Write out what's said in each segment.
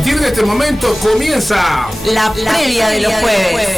partir de este momento comienza la, previa de los jueves.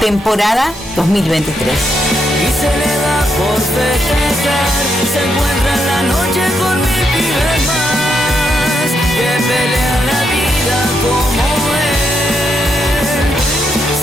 Temporada 2023. Y se le da por festejar, se encuentra en la noche con mil pibes más que pelean la vida como él.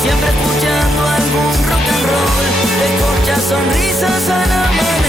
Siempre escuchando algún rock and roll, escorcha sonrisas al amanecer.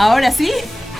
Ahora sí.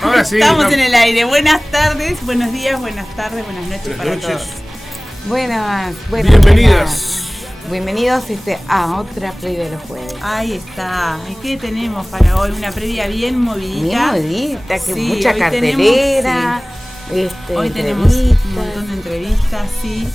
Ahora sí, Estamos no- en el aire. Buenas tardes, buenos días, buenas tardes, buenas noches Buenas para noches. todos. Buenas, buenas. Bienvenidas. buenas. Bienvenidos este, a otra previa de los jueves. Ahí está. ¿Y qué tenemos para hoy? Una previa bien movidita. Bien modita, que Sí, mucha cartelera. este, Hoy tenemos un montón de entrevistas, sí.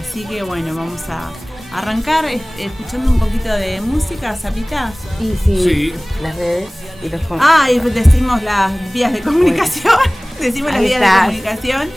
Así que bueno, vamos a arrancar es- escuchando un poquito de música, Zapita. Y sí, Sí. las redes y los con- Ah, y decimos las vías de comunicación. decimos las vías está. de comunicación.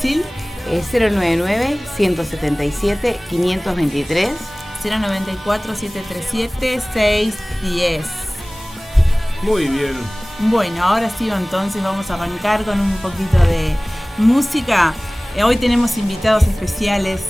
¿Sí? eh, 099 177 523 094 737 610. Muy bien. Bueno, ahora sí, entonces vamos a arrancar con un poquito de música. Eh, hoy tenemos invitados especiales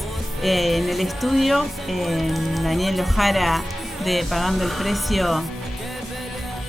eh, en el estudio. eh, Daniel Ojara de Pagando el Precio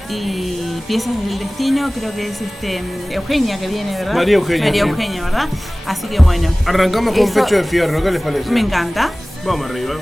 y Piezas del Destino. Creo que es este Eugenia que viene, ¿verdad? María Eugenia, María. Eugenia, ¿verdad? Así que bueno, Arrancamos con pecho de fierro, ¿qué les parece? me encanta. Vamos arriba.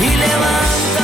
levanta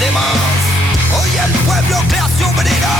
Hoy el pueblo clase obrera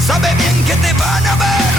sabe bien que te van a ver,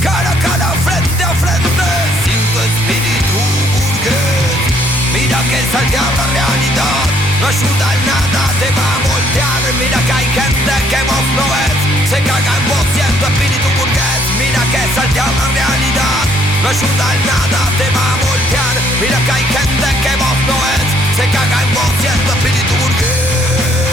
cara a cara, frente a frente, sin tu espíritu burgués. Mira que saltear la realidad no ayuda en nada, te va a voltear. Mira que hay gente que vos no ves, se caga en vos y en tu espíritu burgués. Mira que saltear la realidad no ayuda en nada, te va a voltear. Mira que hay gente que vos no ves, se caga en vos y en tu espíritu burgués.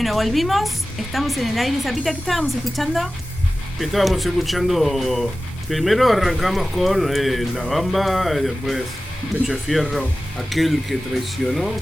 Bueno, volvimos. Estamos en el aire. Zapita, ¿qué estábamos escuchando? Estábamos escuchando. Primero arrancamos con eh, La Bamba, y después Pecho de Fierro, aquel que traicionó.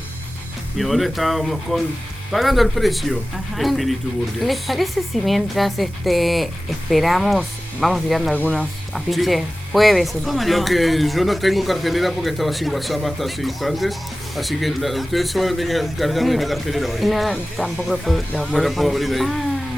Y ahora estábamos con Pagando el precio, Ajá. Espíritu ¿Les Burgués. parece si mientras este esperamos, vamos tirando algunos afiches jueves? o- ¿Cómo no? Lo que yo no tengo cartelera porque estaba sin WhatsApp hasta hace instantes, así que la- ustedes se van a tener que encargar de la cartelera hoy. no, tampoco lo puedo, lo No la puedo abrir ahí. Ah,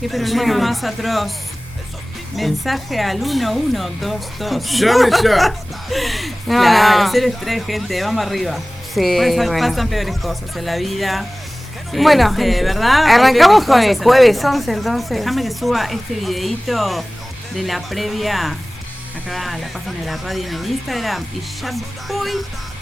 Qué problema más atroz. Mensaje al 1122. Llame ya. no, Claro, no. gente, vamos arriba. Sí, Pasan, bueno. pasan peores cosas en la vida. Bueno, Este, ¿verdad? Arrancamos con el en jueves vida. 11 entonces. Déjame que suba este videito de la previa acá a la página de la radio en el Instagram y ya voy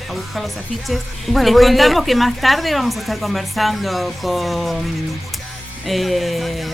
a buscar los afiches. Bueno, Les a contamos que más tarde vamos a estar conversando con eh,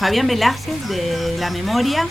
Fabián Velázquez de La Memoria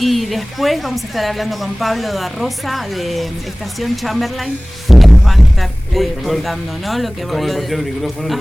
y después vamos a estar hablando con Pablo da Rosa de Estación Chamberlain que nos van a estar eh, contando ¿no? lo que lo de el micrófono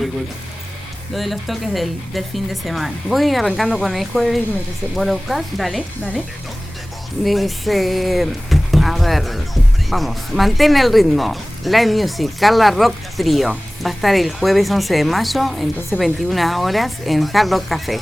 lo de los toques del, del fin de semana. Voy arrancando con el jueves mientras vos lo buscas. Dale, dale. Dice, a ver, vamos, mantén el ritmo. Live Music, Carla Rock Trio. Va a estar el jueves 11 de mayo, entonces 21 horas en Hard Rock Café.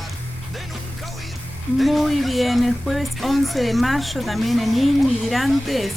Muy bien, el jueves 11 de mayo también en Inmigrantes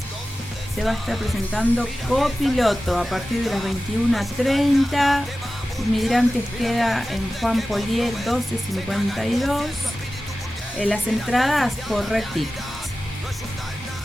se va a estar presentando Copiloto a partir de las 21.30. Inmigrantes queda en Juan Polier 1252. Eh, las entradas por Red.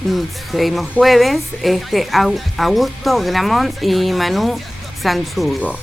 Mm, Seguimos jueves, este Au- Augusto Gramón y Manu Sanchugo.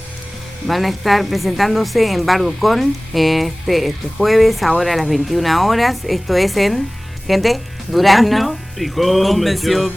Van a estar presentándose en Barducón este, este jueves, ahora a las 21 horas. Esto es en, gente, Durazno. Y convención.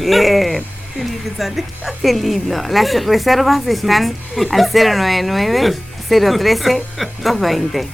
Bien. Qué bien que sale. Qué lindo. Las reservas están al 099-013-220.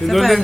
¿En dónde?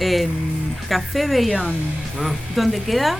En Café Bellón. Ah, ¿Dónde queda?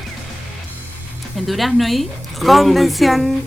En Durazno y. Convención.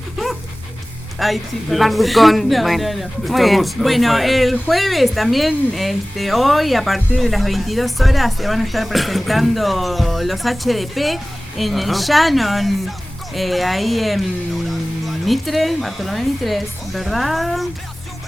Ay, chicos. Barducón. No, bueno, no, no. muy bien. Estamos- Bueno, el jueves también, este, hoy a partir de las 22 horas se van a estar presentando los HDP en el. Shannon, eh, ahí en Mitre, Bartolomé Mitre, ¿verdad?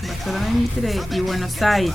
Bartolomé Mitre y Buenos Aires.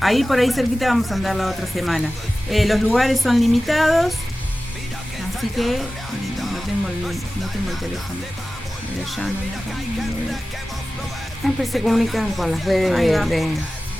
Ahí por ahí cerquita vamos a andar la otra semana. Eh, los lugares son limitados. Así que mm, no tengo el, no tengo el teléfono. Siempre se comunican con las redes Ahí de, va. de- de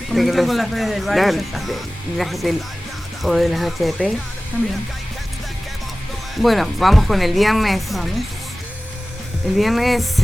Comunican los- con las redes del barrio, la- ya está. de- de las del- o de las HDP. También. Bueno, vamos con el viernes. Vamos. El viernes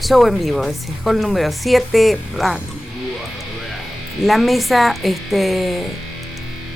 show en vivo, ese hall número 7. La mesa, este.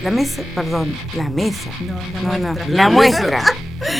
La mesa, perdón, la mesa. No, la No, no, muestra. la, La muestra.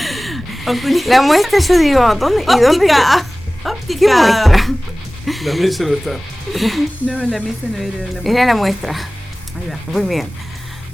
Oculi- La muestra, yo digo, ¿dónde? ¿Y dónde? óptica. Óptica. ¿Qué muestra? La mesa no está. No, la mesa no era la muestra. Era la muestra. Ahí va. Muy bien.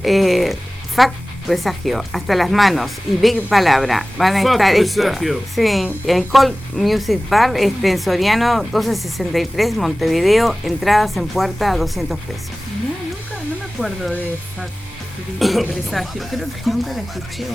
Eh, Fact Presagio, hasta las manos y Big Palabra van a Fact estar esto- Presagio. sí, en Cold Music Bar, este, en Soriano 1263, Montevideo, entradas en puerta a 200 pesos. Mirá, nunca, no me acuerdo de Fact Presagio. Creo que nunca la escuché.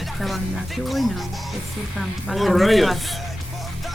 Esta banda. Qué bueno Oh, rayos. nuevas.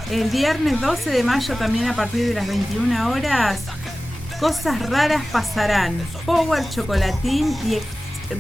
El viernes 12 de mayo también a partir de las 21 horas, cosas raras pasarán. Power Chocolatín y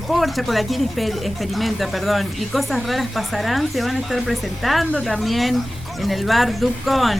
Power Chocolatín Exper- Experimenta, perdón, y cosas raras pasarán se van a estar presentando también en el bar Ducón.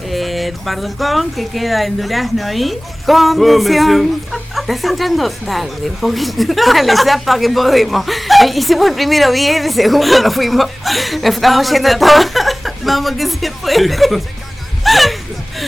Eh, bar Ducón que queda en Durazno y Convención. Estás entrando tarde, un poquito tarde, zapa que podemos. Eh, Hicimos el primero bien, el segundo nos fuimos. Nos estamos Vamos, yendo zapa. todos. Vamos que se puede.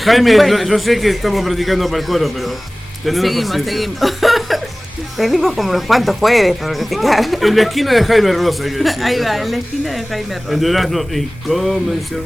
Jaime, Bueno. no- yo sé que estamos practicando para el coro, pero tenemos Seguimos, paciencia. seguimos. Venimos como unos cuantos jueves para practicar. En la esquina de Jaime Rosa, hay que decir. Ahí va, en la esquina de Jaime Ross. En Durazno y Convención.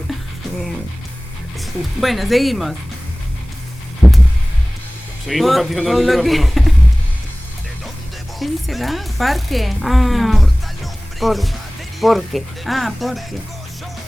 Bien. Bueno, seguimos. Seguimos por el micrófono. ¿Qué dice acá? ¿Parque? Ah, por, ¿por qué? Ah, porque.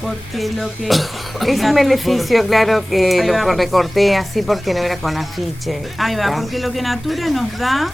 Porque lo que. Es un beneficio, claro, que Ahí lo va. recorté así porque no era con afiche. Ahí va, porque lo que Natura nos da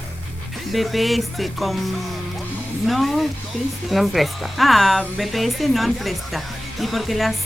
BPS con. No. ¿Qué dice? No presta. Ah, BPS no presta. Y porque las.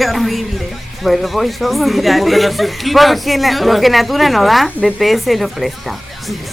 Qué horrible. Bueno, voy yo. Sí. Porque lo que Natura no da, BPS lo presta.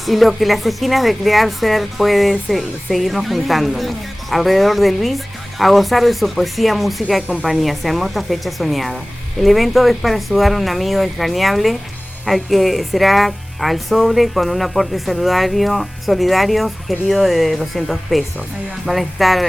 Y lo que las esquinas de Crear Ser puede se- seguirnos juntándonos. Alrededor de Luis, a gozar de su poesía, música y compañía. Se armó esta fecha soñada. El evento es para ayudar a un amigo extrañable al que será al sobre con un aporte solidario, solidario sugerido de 200 pesos. Van a estar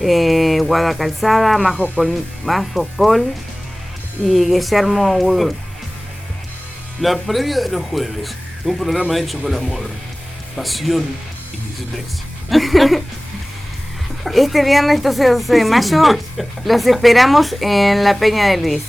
eh, Guada Calzada, Majo Col, Majo Col y Guillermo Wood. La previa de los jueves. Un programa hecho con amor, pasión y dislexia. Este viernes 12 12 de mayo los esperamos en la Peña de Luis.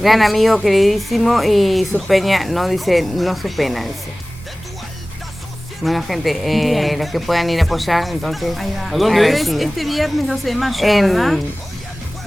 Gran amigo, queridísimo y su peña, no dice, no su pena, dice. Bueno, gente, eh, los que puedan ir a apoyar, entonces, Ahí va. ¿A dónde es? es este viernes 12 de mayo, ¿verdad? en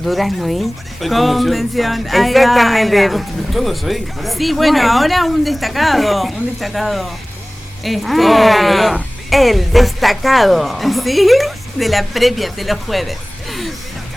Durazno y... Convención. Exactamente. ahí, pará. Sí, bueno, Bueno. ahora un destacado, un destacado. Este, Ah, el destacado. ¿sí? De la previa de los jueves.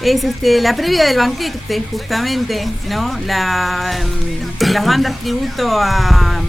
Es este la previa del banquete, justamente, ¿no? La, mm, las bandas tributo a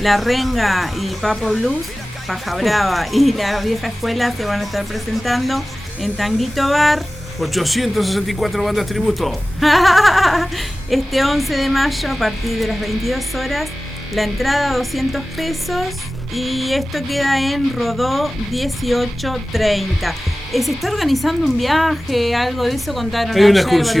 La Renga y Papo Blues, Paja Brava y la vieja escuela se van a estar presentando en Tanguito Bar 864 bandas tributo. este 11 de mayo a partir de las 22 horas. La entrada 200 pesos y esto queda en Rodó 1830. Eh, ¿Se está organizando un viaje? ¿Algo de eso contaron Hay una ayer, excursión.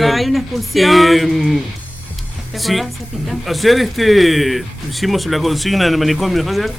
¿verdad? Hay una excursión. Eh, ¿Te sí. acordás, Zapita? Ayer este, hicimos la consigna en el manicomio ayer,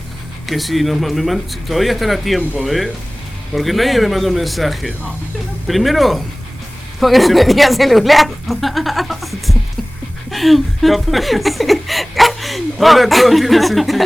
que si nos ma- me man- si todavía están a tiempo, ¿eh? Porque Bien. nadie me mandó un mensaje. Primero, Porque no tenía celular. capaz que sí. Ahora todo tiene sentido.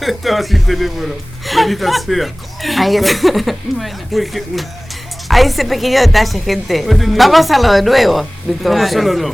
Yo estaba sin teléfono, maldita sea. Ahí es- Bueno, Uy, qué- uy, Hay ese pequeño detalle, gente. Vamos a hacerlo de nuevo. Víctor. Vamos a hacerlo no.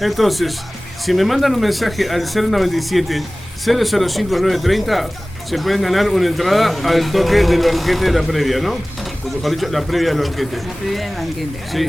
Entonces, si me mandan un mensaje al 097 005930, se pueden ganar una entrada al toque del banquete de la previa, ¿no? O mejor dicho, la previa del banquete. la previa del banquete. Sí.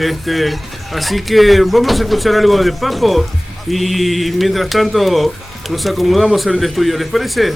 Este, así que vamos a escuchar algo de Papo y mientras tanto nos acomodamos en el estudio, ¿les parece?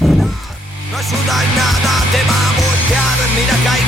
No ayuda en nada, te va a voltear. Mira que hay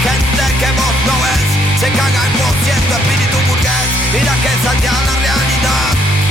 que vos no ves Se caga en vos siendo espíritu burgués Mira que saltea la realidad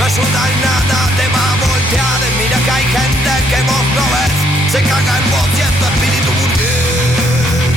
No ayuda en nada, te va a voltear Mira que hay gente que vos no ves Se caga en vos siendo espíritu burgués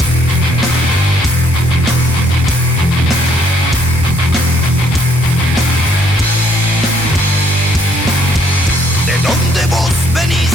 ¿De dónde vos venís?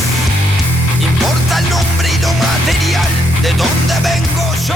Importa el nombre y lo material. ¿De dónde vengo yo?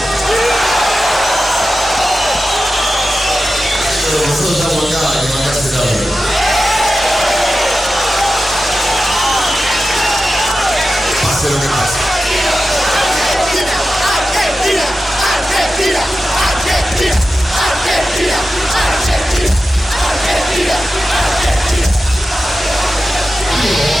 Yeah.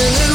Y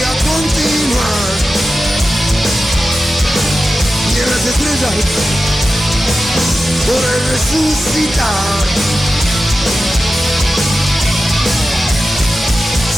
podría continuar. Y en las estrellas podré resucitar.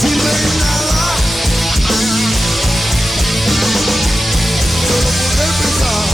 Sin ver nada. Solo poder pensar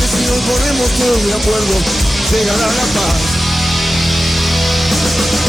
Que si nos ponemos todos de acuerdo Llegará la paz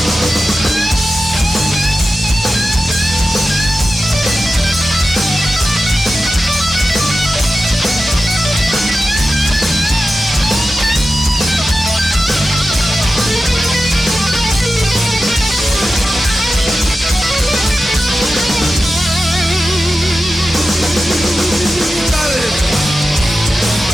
Dale.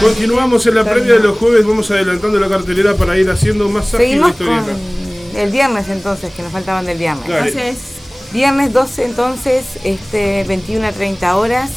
Continuamos en la previa de los jueves, vamos adelantando la cartelera para ir haciendo más ágil la historieta. el viernes entonces, que nos faltaban del viernes. Claro. Entonces, Viernes 12 entonces, este 21 a 30 horas,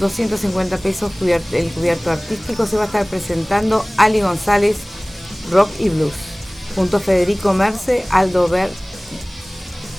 250 pesos el cubierto artístico. Se va a estar presentando Ali González, Rock y Blues, junto a Federico Merce, Aldo Ver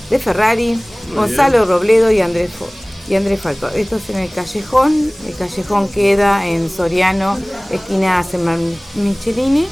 de Ferrari, Gonzalo Robledo y Andrés Fo- y Andrés Falcón. Esto es en el callejón. El callejón queda en Soriano, esquina Semar Michelini.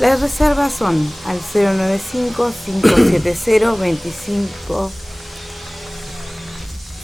Las reservas son al 095-570-25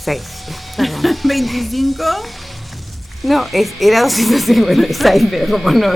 6. 25. No, es, era 256, pero como no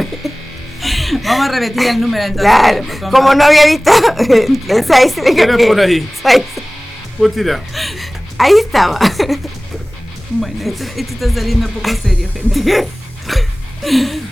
Vamos a repetir el número entonces. Claro, como no había visto el 6, Era por ahí. Vos tirá. Ahí estaba. Bueno, esto, esto está saliendo poco serio, gente.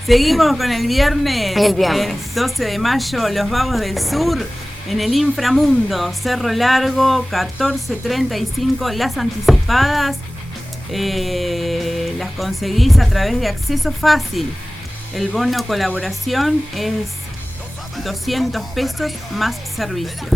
Seguimos con el viernes. El viernes. el 12 de mayo, Los Vagos del Sur. En el inframundo, Cerro Largo, 1435. Las anticipadas eh, las conseguís a través de acceso fácil. El bono colaboración es 200 pesos más servicio.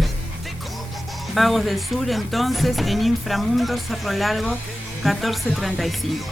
Vagos del Sur entonces en Inframundo Cerro Largo 1435.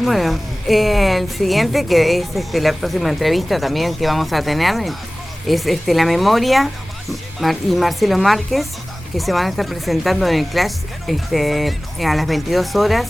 Bueno, eh, el siguiente, que es este, la próxima entrevista también que vamos a tener, es este, La Memoria y Marcelo Márquez, que se van a estar presentando en el Clash este, a las 22 horas.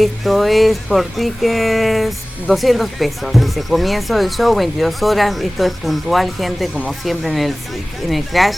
Esto es por tickets 200 pesos. Dice, comienzo del show, 22 horas. Esto es puntual, gente, como siempre en el, en el Clash.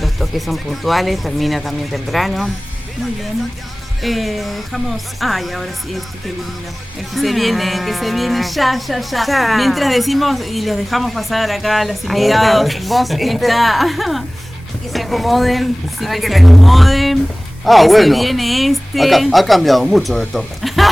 Los toques son puntuales, termina también temprano. Muy bien. Eh, dejamos. Ay, ahora sí, este qué lindo. El que se viene, que se viene ya, ya, ya, Ya. Mientras decimos y les dejamos pasar acá a los Ahí invitados. está. Vos, este- Está. Que se acomoden. Sí, que que se acomoden. Ah, que bueno. se viene este. Ha, ca- ha cambiado mucho esto.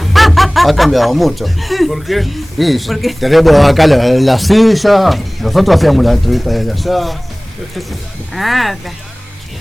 ha cambiado mucho. ¿Por qué? Y ¿Por qué? tenemos acá la, la silla, nosotros hacíamos la entrevista desde allá. Ah,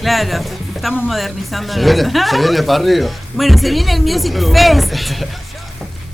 Claro, estamos modernizando. Se viene, se viene para arriba. Bueno, se viene el Music Fest.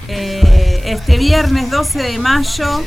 Eh, este viernes 12 de mayo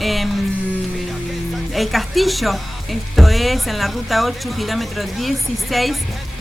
en El Castillo. Esto es en la ruta 8, kilómetro 16.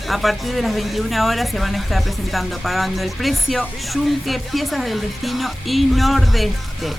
A partir de las 21 horas se van a estar presentando pagando el precio, Yunque, Piezas del Destino y Nordeste.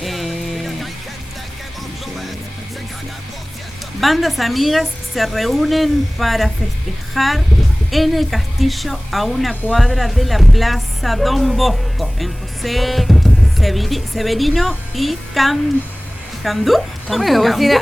Eh, Bandas amigas se reúnen para festejar en el castillo a una cuadra de la Plaza Don Bosco, en José Severi- Severino y Can, Candú.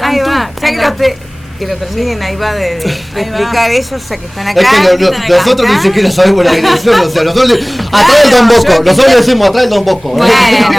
Ahí va. Ya que que lo terminen, ahí va de, de- de Ahí va. explicar ellos, ya que están acá. Es que lo- lo- están acá. nosotros ni siquiera sabemos la dirección, o sea, nosotros le, atrás el Don Bosco, nosotros le decimos atrás el Don Bosco. Bueno,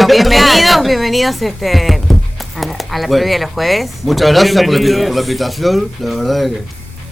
bienvenidos, bienvenidos este, a la, a la Bueno. previa de los jueves. Muchas gracias por la, por la invitación, la verdad es que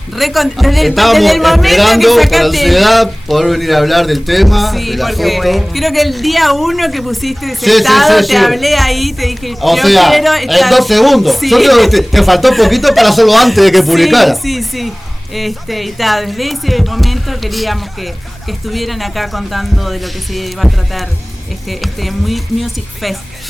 Desde, el, estábamos desde el momento esperando que sacaste. ansiedad poder venir a hablar del tema, Sí, porque creo que el día uno que pusiste Sí, sí, sentado, sí, te sí. hablé ahí, te dije, O yo sea, quiero en estar. dos segundos. Sí. Yo creo que te, te faltó poquito para hacerlo antes de que publicara. Sí, sí, sí. Este, y ta, desde ese momento queríamos que, que estuvieran acá contando de lo que se iba a tratar este, este Mu- Music Fest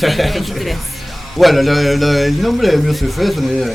2023. Bueno, lo, lo del nombre de Music Fest es una idea de,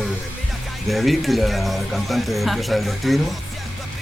de Vicky, la cantante de Empresa del Destino.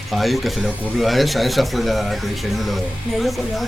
Ahí que se le ocurrió a ella, ella fue la que diseñó lo- Le dio color.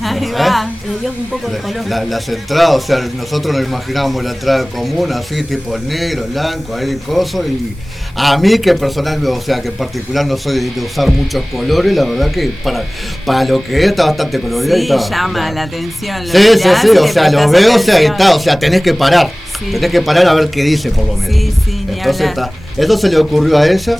Ahí ¿Eh? va. Le dio un poco de color. la- las entradas, o sea, nosotros nos imaginábamos la entrada común, así, tipo negro, blanco, ahí coso, y a mí que personalmente, o sea, que en particular no soy de usar muchos colores, la verdad que para, para lo que es está bastante colorido. y Sí, está- llama está- la atención. lo Sí, sí, sí, y o sea, prestás lo veo, o sea, y atención. está, o sea, tenés que parar. Sí. Tenés que parar a ver qué dice por lo menos. Sí, sí, Entonces está, eso se le ocurrió a ella.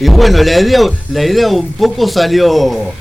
Y bueno, la idea, la idea un poco salió.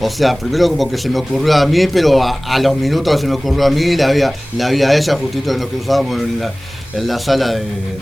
O sea, primero como que se me ocurrió a mí, pero a, a los minutos que se me ocurrió a mí, la había, la había a ella justito en lo que usábamos en la, en la sala de.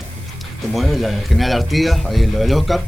¿Cómo es? La General Artigas, ahí en lo del Oscar.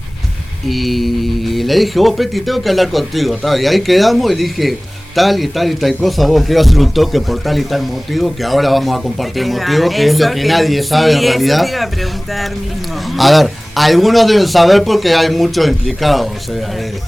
Y le dije, vos Peti, tengo que hablar contigo, tal. Y ahí quedamos y dije, tal y tal y tal cosa, vos quiero hacer un toque por tal y tal motivo, que ahora vamos a compartir va, motivo, que es lo que, nadie sabe en realidad. te iba a preguntar mismo. A ver, algunos deben saber porque hay muchos implicados. O sea, eh,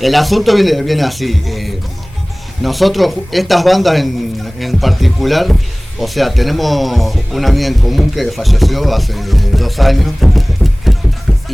el asunto viene, viene así. eh, nosotros, estas bandas en, en particular, o sea, tenemos una amiga en común que falleció hace dos años.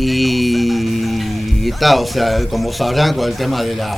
Y tal, o sea, como sabrán, con el tema de la,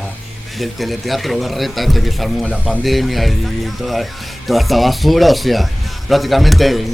del teleteatro berreta este que se armó la pandemia y toda, toda esta basura, o sea, prácticamente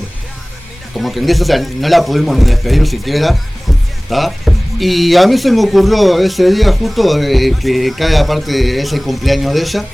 como que en eso, o sea, no la pudimos ni despedir siquiera. ¿tá? Y a mí se me ocurrió ese día justo eh, que cae aparte ese cumpleaños de ella.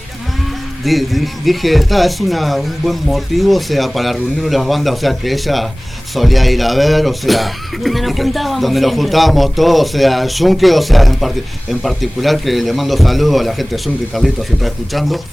Di- di- dije, está, es una, un buen motivo, o sea, para reunir las bandas, o sea, que ella solía ir a ver, o sea, Donde nos juntábamos. donde nos juntábamos todos, o sea, Yunque, o sea, en, parti- en particular que le mando saludos a la gente de Yunque, Carlitos, si está escuchando.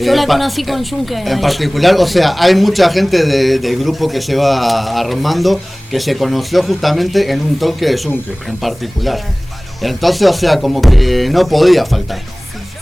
Yo Eh, la pa- conocí con Yunque. a en particular, o sea, hay mucha gente de- del grupo que se va armando que se conoció justamente en un toque de Yunque, en particular. Entonces, o sea, como que no podía faltar.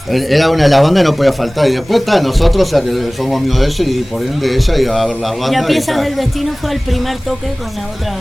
Era una de las bandas y no podía faltar. Y después está nosotros, o sea, que somos amigos de ellos y por ende ella iba a ver las bandas. Y a y Piezas del Destino fue el primer toque con la otra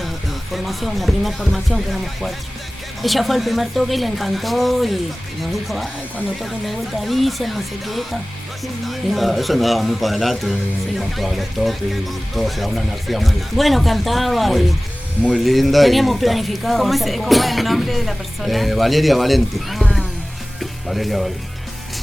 formación, la primera formación que éramos cuatro. ella fue al primer toque y le encantó y nos dijo, ay, cuando toquen de vuelta avisen, no sé qué. Y Ah, eso nos daba muy para adelante en cuanto a los toques y todo, o sea, una energía muy, Bueno, cantaba muy, y muy linda. teníamos planificado ¿Cómo es, cómo es el nombre de la persona? Eh, Valeria Valenti. Ah. Valeria Valenti.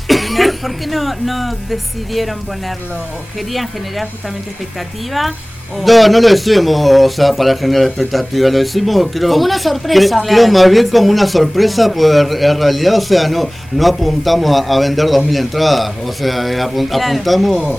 ¿Y no- ¿Por qué no, no decidieron ponerlo? ¿O ¿Querían generar justamente expectativa? O... No, no lo decimos, o sea, para generar expectativa, lo decimos creo... Como una sorpresa. cre- Creo, Claro. más bien como una sorpresa, pues en realidad, o sea, no no apuntamos a, a vender 2.000 entradas, o sea, eh, Claro. apuntamos...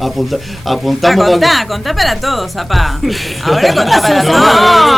Apunta- Ah, apuntamos... contá, contá para todos, apá. Ahora contá para No,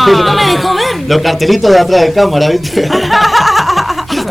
todos. no me dejó ver. Los cartelitos de atrás de cámara, ¿viste?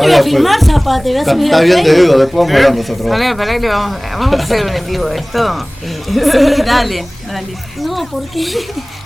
Te voy a filmar, Zapa, te voy a Está, subir está al bien, te digo, después vamos a hablar nosotros. Pará, pará que le vamos, vamos a hacer un en vivo de esto. Sí, dale, dale. No, ¿por qué?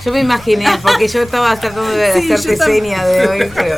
Yo me imaginé, porque yo estaba tratando de Sí, hacerte yo también. seña de hoy, pero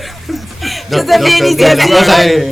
No, también hice así.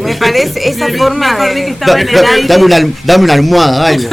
me parece esa forma de... estaba en el Dame, aire. dame una, alm- dame una almohada, dale.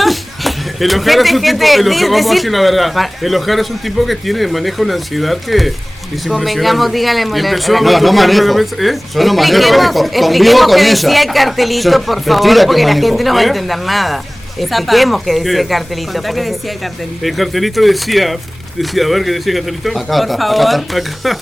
El Ojara es un Gente, tipo, el Ojara- di- vamos a decir- decir la verdad. Pa- El Ojara es un tipo que tiene, maneja una ansiedad que es Convengamos, impresionante. dígale, Y mole- empezó a No, No, manejo. la mesa, ¿eh? Yo no manejo, con- convivo con ella. decía el cartelito, Yo- por favor, que porque la gente no va a ¿Eh? entender nada. Expliquemos qué decía el cartelito. Contá qué porque- decía el cartelito. El cartelito decía, decía, a ver qué decía el cartelito. Acá Por está, favor. acá está. Acá.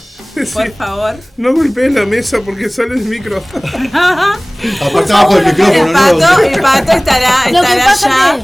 Por favor. no golpees la mesa porque sale el micro. Aparte abajo del micrófono, El pato, el pato estará, que estará ya.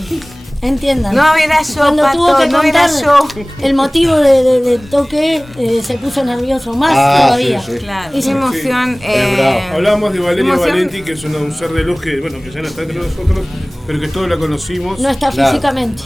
Entiendan, No era yo, cuando Pato, tuvo que no era contar yo. el motivo de- de- del toque, eh, se puso nervioso más Ah, todavía. sí, sí. Claro. Emoción. Eh, bravo. Hablábamos de Valeria emoción- Valenti, que es una- un ser de luz que, bueno, que ya no está entre nosotros, pero que todos la conocimos. no está Claro. físicamente.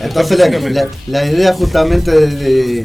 Entonces la, la- la idea justamente de, de-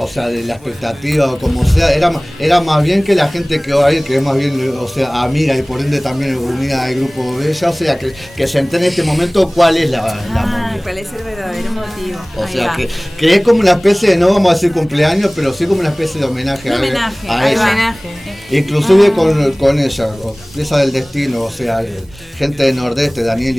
o sea, de la expectativa o como sea, era, era más bien que la gente que va a ir, que es más bien, o sea, amiga y por ende también unida al grupo de ella, o sea, que, que se entere en este momento cuál es la, la Ah. ¿cuál es el verdadero motivo? O Ahí sea, va. que, que es como una especie de, no vamos a decir cumpleaños, pero sí como una especie de homenaje, a- homenaje, a, ella. homenaje. Inclusive con, con ella, o pieza del destino, o sea, eh, gente de Nordeste, Daniel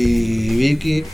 y Vicky,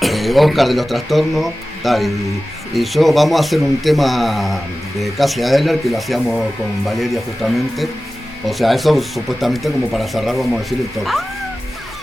eh, Oscar de los trastornos, tal, y, y yo vamos a hacer un tema de Casia Adler que lo hacíamos con Valeria justamente. O sea, eso supuestamente como para cerrar vamos a decir el toque.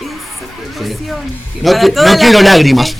Eso, qué Sí. emoción. No para qui- toda no la quiero gente- lágrimas.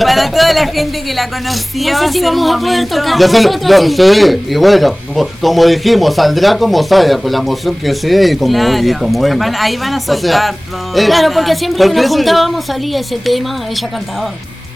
Para toda la gente que la conoció. No sé si vamos a poder tocar. Ya sé, nosotros no, sí. y bueno, como, como dijimos, saldrá como salga, con la emoción que sea y como, y Claro. como venga. Ahí van a O sea, soltar todo. eh, Claro, porque siempre Porque que nos ese- juntábamos salía ese tema, ella cantaba,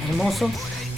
hermoso.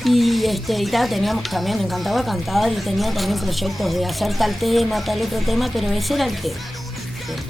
Y este, y tal, teníamos también, me encantaba cantar y tenía también proyectos de hacer tal tema, tal otro tema, pero ese era el tema.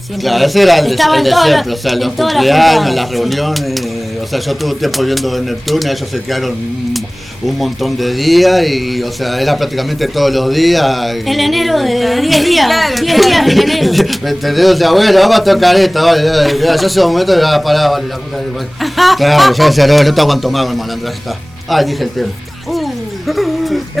Siempre Claro, ese era el, de- el de siempre, las- o sea, los las cumpleaños, las sí. reuniones, o sea, yo tuve tiempo viendo en Neptunia, ellos se quedaron un, un montón de días y, o sea, era prácticamente todos los días. y- En enero de 10 días, Claro, 10 días en enero. ¿Me entendés? O sea, bueno, vamos a tocar esta, vale, vale, ya ese momento ya pará, vale, la puta que parió. Claro, yo decía, no, no te aguanto más, hermano, Andrés, está. Ah, dije el tema. Y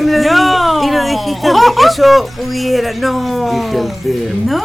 me lo di- No. Y lo dijiste que yo pudiera. No. Dije el tema. No.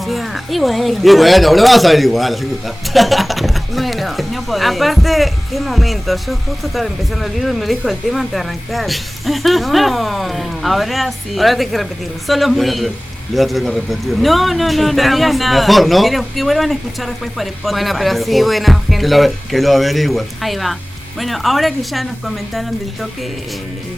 O sea, Y bueno, Y bueno, lo vas a ver igual, así que está. bueno. No podés. Aparte, qué momento. Yo justo estaba empezando el libro y me lo dijo el tema antes de arrancar. No. Ahora sí. Ahora tengo que repetirlo. Solo muy. le voy a tener que repetir. No, no, no, no digas nada. Mejor, ¿no? Que, lo- que vuelvan a escuchar después por Spotify. Bueno, pero Mejor. sí, bueno, gente. Que lo, que lo averigüen. Ahí va. Bueno, ahora que ya nos comentaron del toque, eh,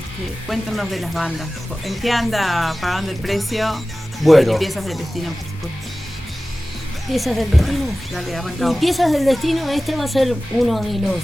este, cuéntanos de las bandas. ¿En qué anda pagando el precio? Bueno. Y piezas del destino, por supuesto. piezas del destino. Dale, Y arrancamos. piezas del destino, este va a ser uno de los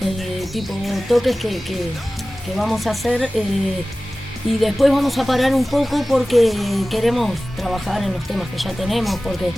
eh, tipo toques que, que- que vamos a hacer. eh, y después vamos a parar un poco porque queremos trabajar en los temas que ya tenemos, porque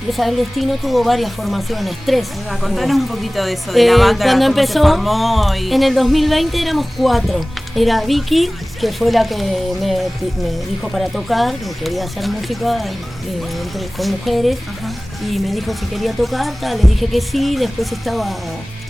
del Destino tuvo varias formaciones, tres. Contanos un poquito de eso, de la Eh, banda. cuando empezó, y... En el 2020 éramos cuatro. Era Vicky, que fue la que me, dijo para tocar, que quería hacer música eh, entre- con mujeres. Ajá. Y me dijo si quería tocar, tal, le dije que sí. Después estaba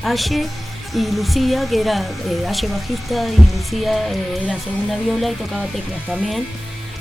Aye y Lucía, que era eh, Aye bajista y Lucía eh, era segunda viola y tocaba teclas también.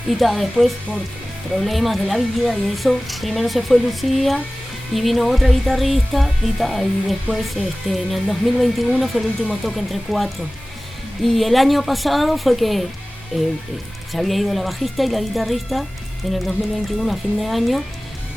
Y tal, después por problemas de la vida y eso, primero se fue Lucía y vino otra guitarrista y, después este, en el 2021 fue el último toque entre cuatro. Y el año pasado fue que eh, eh, se había ido la bajista y la guitarrista en el 2021 a fin de año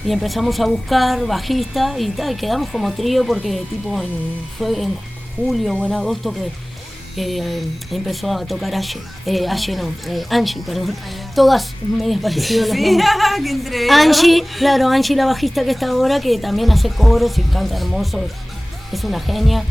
y empezamos a buscar bajista y tal, y quedamos como trío porque tipo en, fue en julio o en agosto que, eh, empezó a tocar Aye, eh, no, eh, Angie, perdón, todas medio parecidas los Sí, entrega. Angie, claro, Angie la bajista que está ahora, que también hace coros y canta hermoso, es una genia.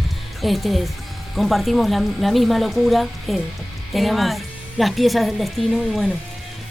Este, compartimos la, la misma locura que tenemos mal. las piezas del destino y bueno,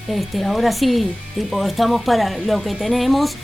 este, ahora sí, tipo, estamos para lo que tenemos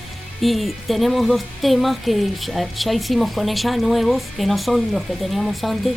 y tenemos dos temas que ya, ya hicimos con ella nuevos, que no son los que teníamos antes,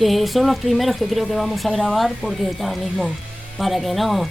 que son los primeros que creo que vamos a grabar porque está mismo para que no,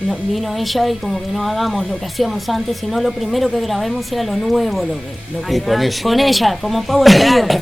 no- vino ella y como que no hagamos lo que hacíamos antes, sino lo primero que grabemos sea lo nuevo, lo que, lo que- Y con ella. con ella, como Power.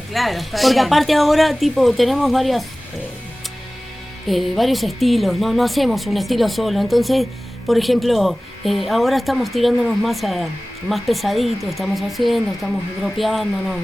Claro, Porque bien. aparte ahora, tipo, tenemos varias, eh, eh, varios estilos, ¿no? No hacemos un estilo solo. Entonces, por ejemplo, eh, ahora estamos tirándonos más a más pesadito, estamos haciendo, estamos dropeando, ¿no?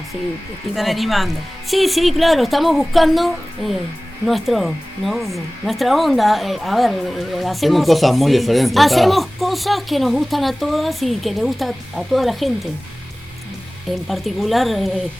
Así. Te están animando. Sí, sí, claro, estamos buscando eh, nuestro, ¿no? Nuestra onda. eh, a ver, eh, Hacemos hacemos, cosas muy sí, diferentes. hacemos cosas que nos gustan a todas y que le gusta a toda la gente. En particular, eh,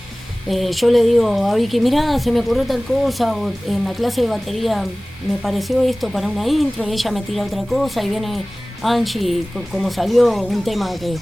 eh, yo le digo a Vicky, mirá, se me ocurrió tal cosa, o en la clase de batería me pareció esto para una intro, y ella me tira otra cosa, y viene Angie, co- como salió un tema que,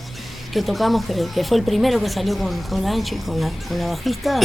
que tocamos, que, fue el primero que salió con, con Angie, con la, con la bajista,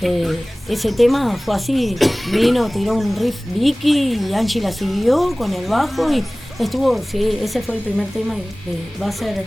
eh, ese tema fue así, vino, tiró un riff Vicky, y Angie la siguió con el bajo, y estuvo, sí, ese fue el primer tema, y eh, va a ser,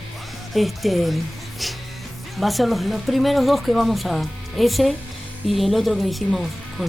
este va a ser los, los primeros dos que vamos a ese y el otro que hicimos con,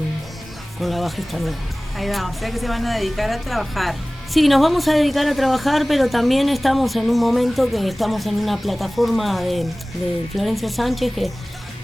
con la bajista nueva. Ahí va, o que se van a dedicar a trabajar. Sí, nos vamos a dedicar a trabajar, pero también estamos en un momento que estamos en una plataforma de, de Florencia Sánchez que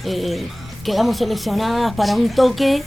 eh, quedamos seleccionadas para un toque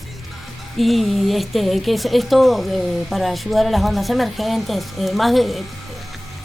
y este que es esto eh, para ayudar a las bandas emergentes, eh, más de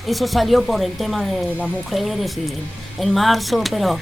eso salió por el tema de las mujeres y en, marzo, pero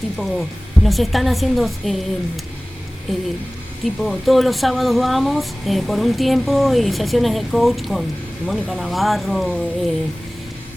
tipo nos están haciendo tipo todos los sábados vamos eh, por un tiempo y sesiones de coach con Mónica Navarro, eh,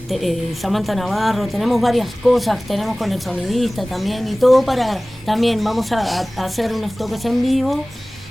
te- eh, Samantha Navarro, tenemos varias cosas, tenemos con el sonidista también y todo para también vamos a, a hacer unos toques en vivo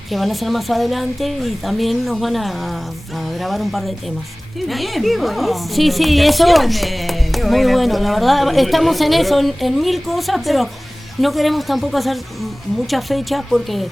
que van a ser más adelante y también nos van a, a grabar un par de temas. Qué bien. qué. Sí, sí, eso. Qué muy bueno, la verdad. Estamos en eso, en, en mil cosas, pero no queremos tampoco hacer muchas fechas porque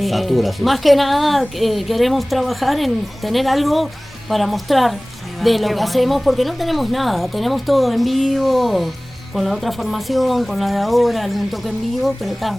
eh, Satura, sí. más que nada eh, queremos trabajar en tener algo para mostrar va, de lo que bueno. hacemos porque no tenemos nada, tenemos todo en vivo, con la otra formación, con la de ahora, algún toque en vivo, pero está.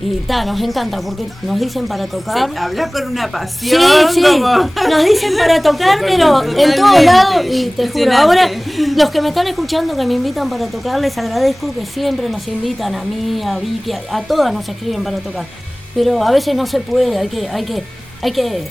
Y está, nos encanta porque nos dicen para tocar. Sí, hablar con una Sí, pasión. sí, como- nos dicen para tocar, pero en todos lados, y te juro, ahora los que me están escuchando que me invitan para tocar, les agradezco que siempre nos invitan a mí, a Vicky, a, a todas nos escriben para tocar, pero a veces no se puede, hay que, hay que, hay que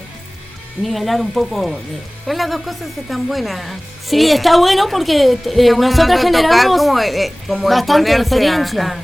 nivelar un poco de... Pues las dos cosas están buenas. Sí, Eh, está bueno porque eh, está bueno nosotras tocar generamos como, eh, como bastante a- experiencia.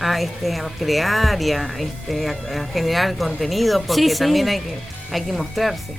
A, a, este, a crear y a, este, a, generar contenido porque Sí, sí. también hay que hay que mostrarse.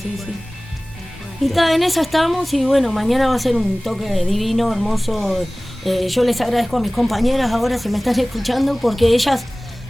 Sí, sí. Y ta, en esa estamos y bueno, mañana va a ser un toque divino, hermoso. Eh, yo les agradezco a mis compañeras ahora si me están escuchando porque ellas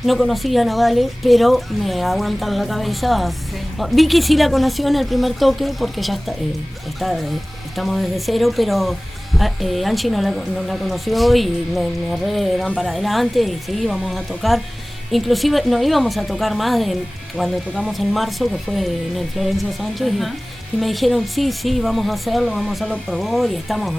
no conocían a Vale, pero me aguantan la cabeza. Ah, Vicky sí la conoció en el primer toque porque ya está, eh, está, eh, estamos desde cero, pero ah, eh, Angie no la, no la conoció y me, me re dan para adelante y sí, vamos a tocar. Inclusive no íbamos a tocar más de cuando tocamos en marzo, que fue en el Florencio Sánchez, y- me dijeron, sí, sí, vamos a hacerlo, vamos a hacerlo por vos, y estamos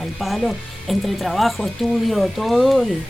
al palo, entre trabajo, estudio, todo, y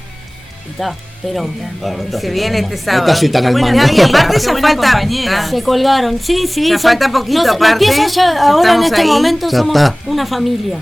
está. Bueno, esta Se sí viene este sábado. Sí tan al Buena mando. Y aparte ya falta. compañera. ah, se colgaron, sí, sí. Ya falta poquito, nos- aparte, ya, ya ahora en este ahí. momento Ya somos está. una familia.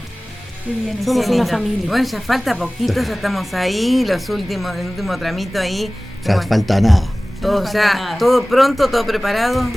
Somos qué una lindo. familia. Bueno, ya falta poquito, ya estamos ahí, los últimos, el último tramito ahí. Ya Bueno, falta nada. todo No falta ya, nada. todo pronto, todo preparado.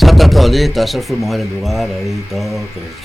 Ya está todo listo. Ayer fuimos a ver el lugar ahí todo.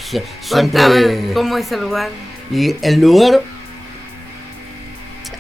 Que siempre. cómo es el lugar. Y el lugar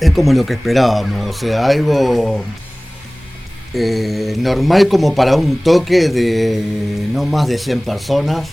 es como lo que esperábamos, o sea, algo eh, normal como para un toque de no más de 100 personas,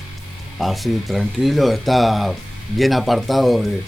así tranquilo, está bien apartado de,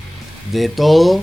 de todo.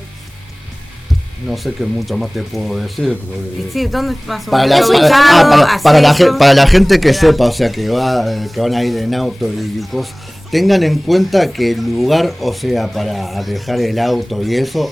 No sé qué mucho más te puedo decir. porque- Y sí, ¿dónde más o para la, menos para- ubicado, ah, para- para la para la gente que Claro. sepa, o sea, que va que van a ir en auto y cosas, tengan en cuenta que el lugar, o sea, para dejar el auto y eso,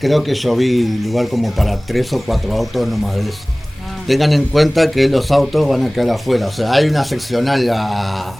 creo que yo vi lugar como para tres o cuatro autos, no más de eso. Ah. Tengan en cuenta que los autos van a quedar afuera, o sea, hay una seccional a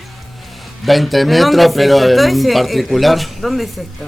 20 ¿Pero dónde metros, pero en ese- particular... eh, ¿Dónde es esto?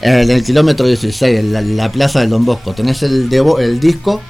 En el kilómetro 16, en la, la plaza del Don Bosco. Tenés el, devo- el disco,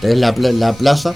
tenés la, la plaza,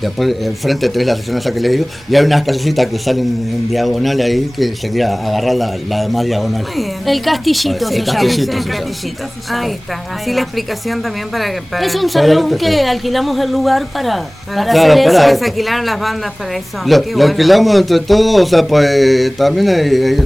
después enfrente tenés la sección esa que le digo, y hay unas callecitas que salen en diagonal ahí, que sería agarrar la, la demás diagonal. Muy bien. El castillito El se llama. castillito. Sí, se llama. castillito. Se llama. Ahí está. Así Ahí la explicación también para que. Para, Es un Para salón que alquilamos el lugar para, para Claro, hacer para- eso. Se alquilaron las bandas para eso. Lo, Qué lo bueno. alquilamos entre todos, o sea, pues también hay,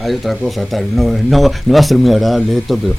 hay otra cosa, tal, no, no, no va a ser muy agradable esto, pero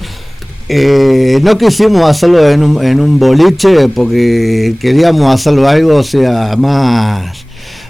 eh, no quisimos hacerlo en un, en un boliche porque queríamos hacerlo algo, o sea, más,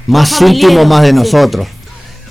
más Más íntimo, más de sí. nosotros.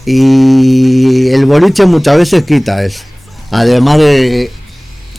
Y el boliche muchas veces quita eso. Además de,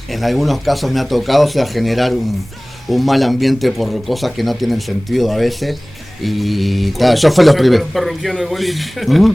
en algunos casos me ha tocado, o sea, generar un, un mal ambiente por cosas que no tienen sentido a veces. Y ta, yo fue los. ¿Mm?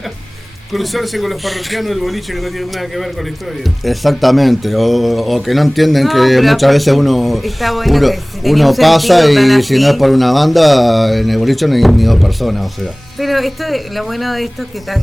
Cruzarse con los parroquianos del boliche que no tienen nada que ver con la historia. Exactamente, o, o que no entienden No, que muchas veces uno, bueno uno, que si tenía uno un pasa y si no es por una banda, en el boliche no hay ni dos personas, o sea. Pero esto, de- lo bueno de esto es que tal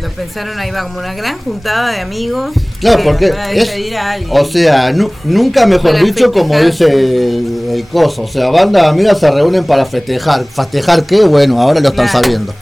lo pensaron ahí va como una gran juntada de amigos. Claro, que- porque para es, despedir a alguien. o sea, nu- nunca mejor Para dicho como dice el, el coso, o sea, bandas amigas se reúnen para festejar. ¿Festejar qué? Bueno, ahora lo están Claro. sabiendo.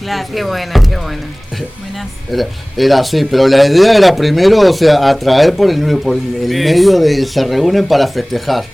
Claro, Qué buena, qué buena. Era, era así, pero la idea era primero, o sea, atraer por el, por el, medio de se reúnen para festejar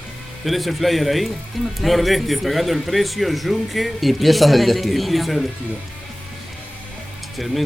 ¿Tenés el flyer ahí? Flyer, Nordeste, sí, sí. pagando el precio, Yunque y piezas del del destino. y del destino.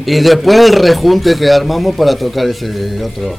Después el rejunte que armamos para tocar ese otro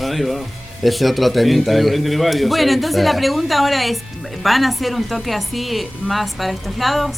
Ahí va. ese otro temita. Entre, ahí. entre varios. Bueno, ahí. entonces Sí. la pregunta ahora es, ¿van a hacer un toque así más para estos lados?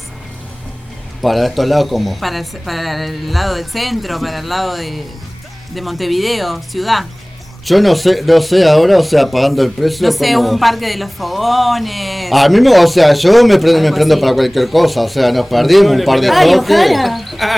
Para estos lados como. Para el, para el lado del centro, para el lado de, de Montevideo, ciudad. Yo no sé, no sé ahora, o sea, pagando el precio. No sé, como- un parque de los fogones. A mí me, o sea, yo me prendo, me prendo así. para cualquier cosa, o sea, nos perdimos un par de Ay, toques.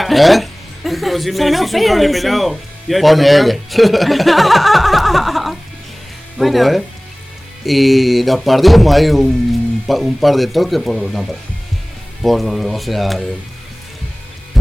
¿Eh? Es como si me decís un cable pelado y hay que Ponele. tocar. ¿Cómo Bueno. es? Y nos perdimos ahí un, pa- un par de toques por, no, por, por, o sea,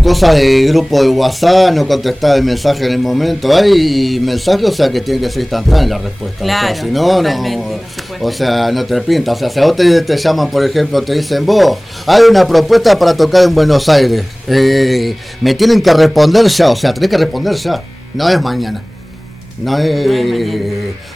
cosas de grupo de WhatsApp, no contestar el mensaje en el momento. Hay mensajes, o sea, que tiene que ser instantánea la respuesta. o Claro, sea, si no, no, se o sea, no te pinta. O sea, si a vos te, te llaman, por ejemplo, te dicen, vos, hay una propuesta para tocar en Buenos Aires. Eh, me tienen que responder ya, o sea, tenés que responder ya. No es mañana. No es,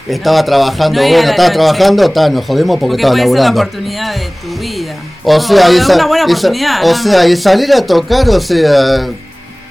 No estaba No. trabajando, No bueno, estaba trabajando, está, nos jodimos porque, porque estaba puede ser la laburando. oportunidad de tu vida. O sea, una buena y sa- oportunidad. o sea, y salir a tocar, o sea,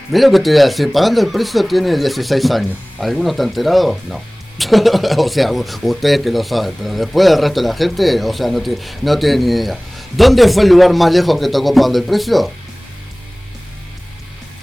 mira lo que te voy a decir, pagando el precio tiene 16 años. ¿Alguno está enterado? No. o sea, ustedes que lo saben, pero después del resto de la gente, o sea, no tiene, no tiene ni idea. ¿Dónde fue el lugar más lejos que tocó pagando el precio?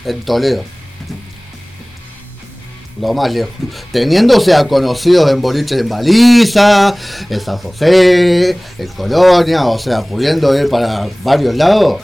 En Toledo. Lo más lejos. Teniendo, o sea, conocidos en boliches en Baliza, en San José, en Colonia, o sea, pudiendo ir para varios lados.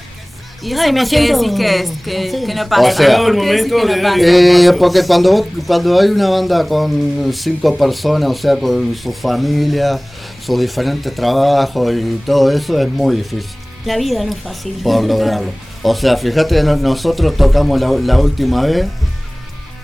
Y eso Ay, me siento- decís que, es, que, no sé. que no pasa. O sea- Llegado el ¿Por qué decís momento que de no pasa? Eh, porque cuando vos- cuando hay una banda con cinco personas, o sea, con su familia, sus diferentes trabajos y todo eso, es muy difícil La vida no es fácil. por lograrlo. O sea, fíjate, no- nosotros tocamos la, la última vez.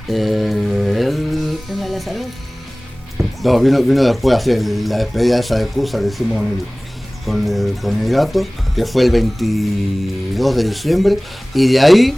Eh, él ¿En la Lázaro? No, vino, vino después así la despedida esa de Cusa que hicimos en el- con, el, con el gato, que fue el 22 de diciembre, y de ahí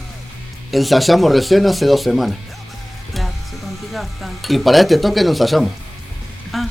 ensayamos recién hace dos semanas. Claro, se complica bastante. Y para este toque no ensayamos. Ah,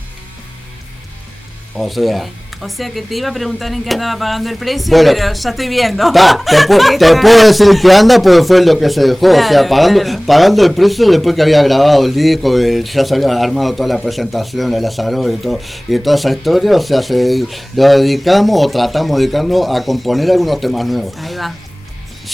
O sea, bien. O sea que te iba a preguntar en qué andaba pagando el precio, Bueno. pero ya estoy viendo. ta, te, pu- te puedo decir que anda porque fue lo que se dejó. o sea, pagando, claro. pagando el precio después que había grabado el disco, ya se había armado toda la presentación, la Lazaro y, todo, y toda esa historia. O sea, se, lo dedicamos o tratamos dedicando a componer algunos temas nuevos. Ahí va.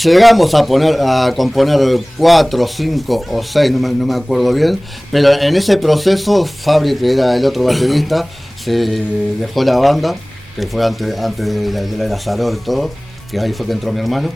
Llegamos a poner a componer cuatro, cinco o seis, no me, no me acuerdo bien, pero en ese proceso Fabri, que era el otro baterista, se dejó la banda, que fue antes, antes de la, de y todo, que ahí fue que entró mi hermano.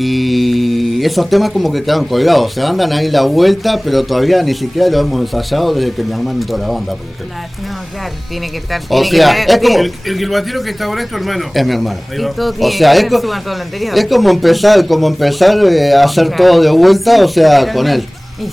Y esos temas como que quedaron colgados, se andan ahí la vuelta, pero todavía ni siquiera lo hemos ensayado desde que mi hermano entró a la banda, por ejemplo. Claro. No, claro, tiene que estar. O tiene sea, que es como- El, el que el batero que está ahora es tu hermano. Es mi hermano. Tiene sea, que es ser co- suma todo lo anterior. Es como empezar, como empezar eh, a hacer Claro. todo de vuelta, o sea, con él.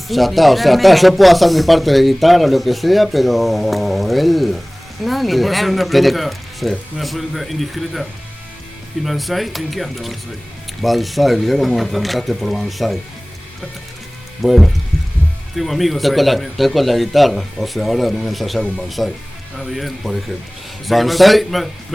Sí, ya está, o sea, está, yo puedo hacer mi parte de guitarra, lo que sea, pero él... No, ¿Puedo hacer literal. una pregunta, sí. una pregunta indiscreta? ¿Y Banzai? ¿En qué anda Banzai? Banzai, mirá cómo me preguntaste por Banzai. Bueno, Tengo amigos estoy ahí con, la, también. estoy con la guitarra, o sea, ahora me voy a ensayar con Banzai, Ah, bien. por ejemplo. O sea Banzai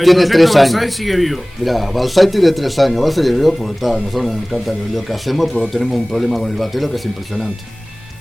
tiene tres Banzai años. sigue vivo. Mirá, Banzai tiene tres años, va a seguir vivo porque está, a nosotros nos encanta lo que hacemos, pero tenemos un problema con el batero que es impresionante.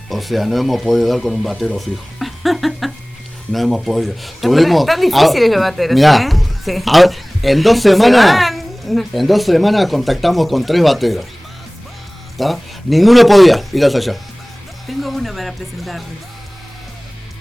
O sea, no hemos podido dar con un batero fijo. No hemos podido. Tuvimos, Tan difíciles los bateros, mirá, ¿eh? Sí. a- en dos Se semanas, van. en dos semanas contactamos con tres bateros. ¿Tá? Ninguno podía ir hasta allá. Tengo uno para presentarles.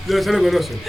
No, ya lo conocen.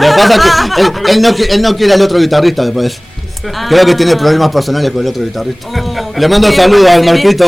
Lo que pasa es que él, él no, él no quiere al otro guitarrista, me parece. Creo que tiene problemas personales con el otro guitarrista. Oh, Le mando qué saludos feo al Marquito.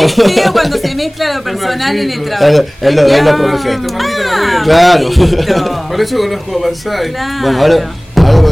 cuando se mezcla lo personal en el trabajo. Él, él lo- Marquito, Claro. Marquito. Por eso conozco a Banzai. Claro. Bueno, ahora, ahora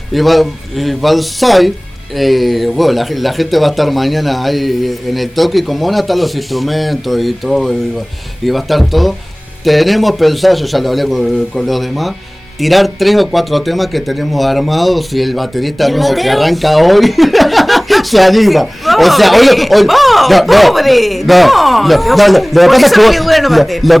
y, Ba- y Banzai, eh, bueno, la, ge- la gente va a estar mañana ahí en el toque y como van a estar los instrumentos y todo, y va, y va a estar todo, tenemos pensado, yo ya lo hablé con, con los demás, tirar tres o cuatro temas que tenemos armados y el baterista ¿Y el nuevo que arranca hoy se anima. o sea, hoy, Pobre, hoy- vos, pobre, no, no, no, lo, lo que pasa es que le vos- duelen los lo- bateros. lo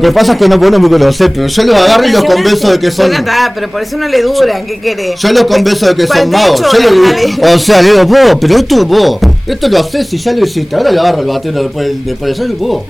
que pasa es que no, vos no me conocés, pero yo los agarro y los convenzo de que son nada, pero por eso no le duran, ¿qué querés? yo lo convenzo de que son 48 magos. O sea, le digo, vos, pero esto vos, esto lo haces y ya lo hiciste. Ahora le agarro el batero después, después de eso y vos.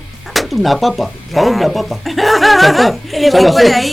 Una papa, para vos una papa.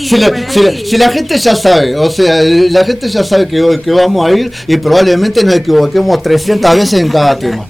Si, la, gente ya sabe, o sea, la gente ya sabe que, que vamos a ir y probablemente nos equivoquemos 300 veces en cada tema.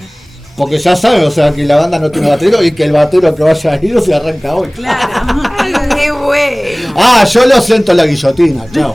Porque ya saben, o sea, que la banda no tiene batero y que el batero que vaya a ir se arranca hoy. Claro. Qué bueno. Ah, yo lo siento en la guillotina, chao.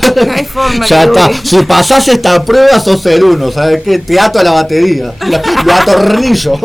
No hay forma Ya está. Si pasás esta prueba, sos el uno. ¿Sabes qué? Te ato a la batería. Lo, lo atornillo.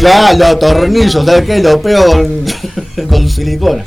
Ya, lo atornillo. ¿Sabes qué? Lo pego con, con silicona.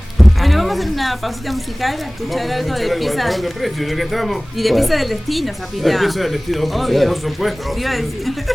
Una pausita musical a escuchar algo de pieza pieza. de precio, ya que estamos. y de Bueno. pieza del destino, Zapita. pieza del estilo, por, Obvio. por supuesto.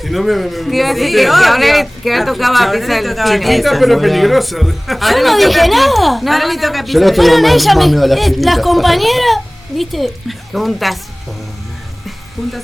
Si no me. me, me Te iba a me- decir que, ahora, que ahora tocaba Ahora pieza del tocaba destino. Chiquita pero peligrosa. Yo no le dije toca- nada. Ahora le toca pieza no del me- a las eh, compañeras, viste. Juntas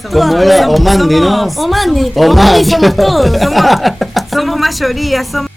somos- Como era somos- Omandi, ¿no? somos- o Mandy, O o Mandy Mandy. somos todos. Somos, somos mayoría, somos.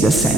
The same.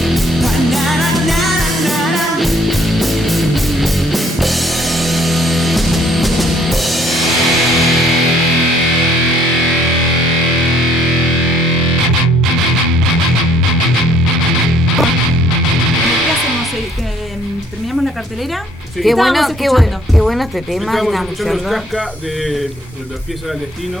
Este tema Estamos escuchando el casca de, de la pieza del destino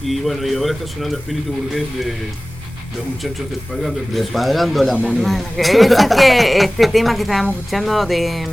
y bueno, y ahora está sonando Espíritu Burgués de los muchachos del Pagando el De Precio. pagando la moneda. Bueno, que es decir que este tema que estábamos escuchando de,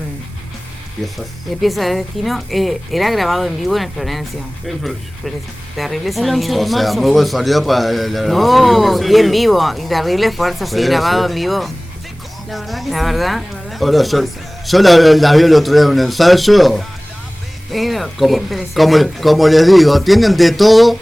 Piezas. de pieza de destino eh, era grabado en vivo en el Florencio. En Florencio. Pero es terrible El 11 sonido. O sea, muy buen sonido para la grabación. No, ¿En y en serio? vivo, y terrible fuerza así Sí, grabado sí. en vivo. La verdad que La sí, verdad. la verdad. Ahora, yo, yo la, la vi el otro día en un ensayo. Como, como, les digo, tienen de todo.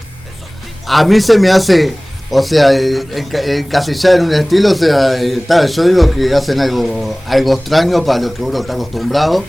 A mí se me hace, o sea, eh, enca- encasillar en un estilo, o sea, eh, tal, yo digo que hacen algo, algo extraño para lo que uno está acostumbrado.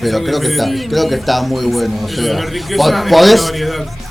pero creo que está, creo que está muy bueno. O sea, podés,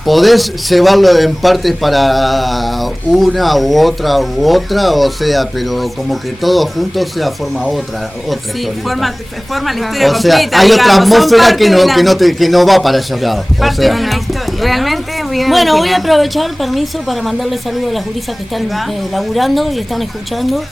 podés llevarlo en partes para una u otra u otra, o sea, pero como que todo junto sea forma otra, otra Sí, historieta. forma, forma la historia o sea, completa. hay otra digamos, son atmósfera que no, la- que no, te, que no va para esos lados. O Parte sea, de una historia. ¿no? Realmente bien Bueno, voy a aprovechar, permiso, para mandarle saludos a las gurisas que están eh, laburando y están escuchando.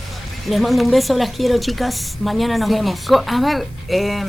Les mando un beso, las quiero chicas. Mañana nos vemos. Co- A ver, eh,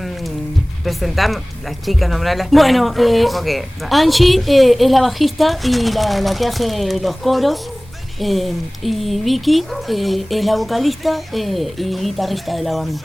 presentar las chicas, nombrarlas. Bueno, eh, porque- Angie eh, es la bajista y la, la que hace los coros. Eh, y Vicky eh, es la vocalista eh, y guitarrista de la banda.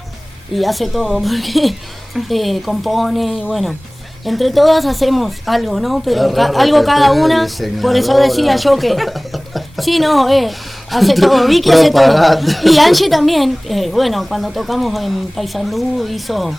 Y hace todo porque compone, bueno. Entre todas hacemos algo, ¿no? Pero La ca- algo cada una. Por eso decía yo que. Sí, no, eh, hace todo. Vicky hace todo. Y Angie también. bueno, cuando tocamos en Paysandú hizo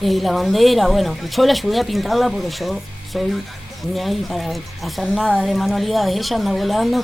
la bandera. Bueno, yo le ayudé a pintarla porque yo soy ni ahí para hacer nada de manualidades. Ella anda volando.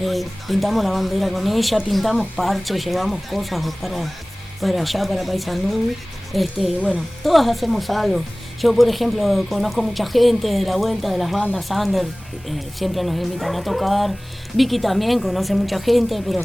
Eh, pintamos la bandera con ella, pintamos parches, llevamos cosas para, para allá, para Paysandú. Este, bueno, todas hacemos algo. Yo, por ejemplo, conozco mucha gente de la vuelta de las bandas under, eh, siempre nos invitan a tocar. Vicky también conoce mucha gente, pero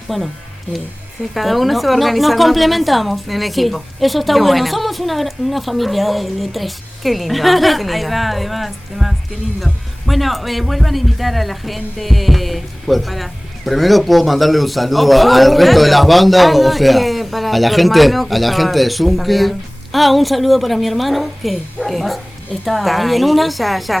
bueno. eh, Sí, cada uno no- se va no- organizando Nos complementamos. en Sí, equipo. eso está Qué bueno. bueno. Somos una, una familia de, de tres. Qué lindo, qué Ahí lindo. va, además, además, qué lindo. Bueno, eh, vuelvan a invitar a la gente Bueno. para. Primero puedo mandarle un saludo Oh, al claro. resto de las bandas, Ah, no, o sea, eh, a la gente, hermano que a la gente de Zunque, también. Ah, un saludo para mi hermano que ¿Qué? Está, Está ahí en una. ya- ya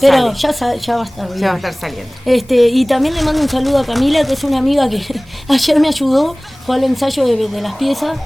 pero sale. ya, sa- ya va a estar bien. Ya va a estar saliendo. Este, y también le mando un saludo a Camila, que es una amiga que ayer me ayudó, fue al ensayo de, de las piezas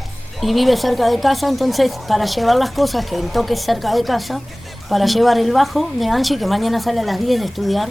y vive cerca de casa, entonces para llevar las cosas, que el toque es cerca de casa, para llevar el bajo de Angie, que mañana sale a las 10 de estudiar,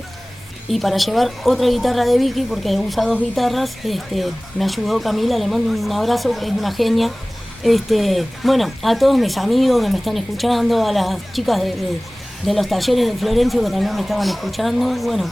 y para llevar otra guitarra de Vicky, porque usa dos guitarras, este, me ayudó Camila, le mando un abrazo, que es una genia. Este, bueno, a todos mis amigos que me están escuchando, a las chicas de, de- de los talleres de Florencio que también me estaban escuchando, bueno,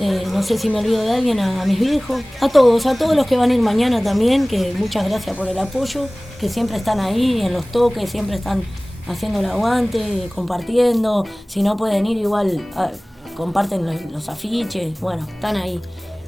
eh, no sé si me olvido de alguien, a, a mis viejos, a todos, a todos los que van a ir mañana también, que muchas gracias por el apoyo, que siempre están ahí en los toques, siempre están haciendo el aguante, compartiendo, si no pueden ir igual ah, comparten los, los afiches, bueno, están ahí.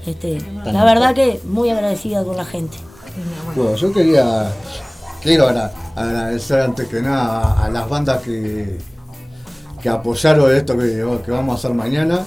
Este, la verdad que muy agradecida con la gente. Bueno, yo quería, quiero agra- agradecer antes que nada a, a las bandas que, que apoyaron esto que, que vamos a hacer mañana,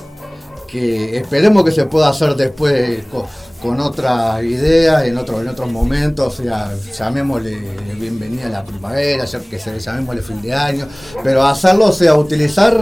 que esperemos que se pueda hacer después con, con otras ideas, en, otro, en otros momentos, o sea, llamémosle bienvenida a la primavera, que se llamémosle fin de año, pero hacerlo, o sea, utilizar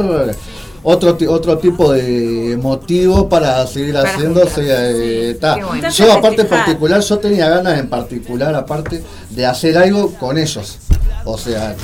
otro, otro tipo de motivo para seguir haciendo, o sea, juntarse, eh, ta. bueno. yo aparte Festejar. particular, yo tenía ganas en particular, aparte, de hacer algo con ellos. O sea,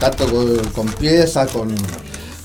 tanto con, con piezas, con,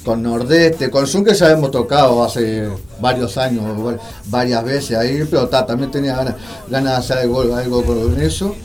con Nordeste, con Zoom que ya hemos tocado hace varios años, va- varias veces ahí, pero ta, también tenía ganas, ganas de hacer algo, algo con eso.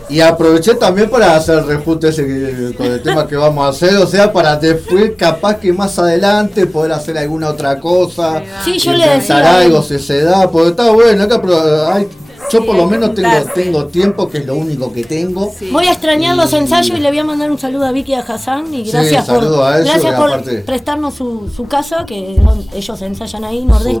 Y aproveché también para hacer el rejunte ese con el tema que vamos a hacer, o sea, para después, capaz que más adelante, poder hacer alguna otra cosa, Sí, yo le decía. algo si se da, porque está bueno, acá, pero hay- yo por lo menos tengo, tengo tiempo, que es lo único que tengo. Sí. Voy a extrañar los ensayos y le voy a mandar un saludo a Vicky y a Hassan y Sí, gracias por, saludo a ellos gracias y por aparte- prestarnos su, su casa, que ellos ensayan ahí, Su Nordeste.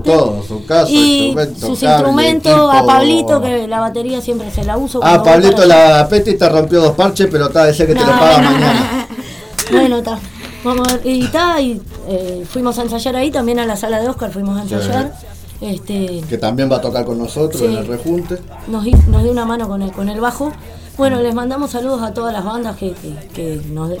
todo, su casa, y instrumento, sus cable, instrumentos, a. Pablito, que la batería siempre se la uso. Ah, Pablito, la Peti te rompió dos parches, pero está, ese que te lo paga no, no. mañana. Bueno, está. Vamos a ver. Y está, y eh, fuimos a ensayar ahí, también a la sala de Oscar fuimos a ensayar. Este, Que también va a tocar con nosotros Sí. en el rejunte. nos, nos dio una mano con el, con el bajo. Bueno, les mandamos saludos a todas las bandas que, que- que nos,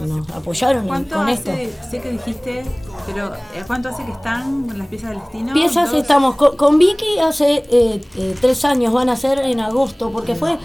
nos apoyaron ¿Cuánto con hace, esto. sé que dijiste, pero eh, ¿cuánto hace que están con las piezas del destino? Piezas estamos con, con Vicky hace eh, eh, tres años, van a ser en agosto, porque fue,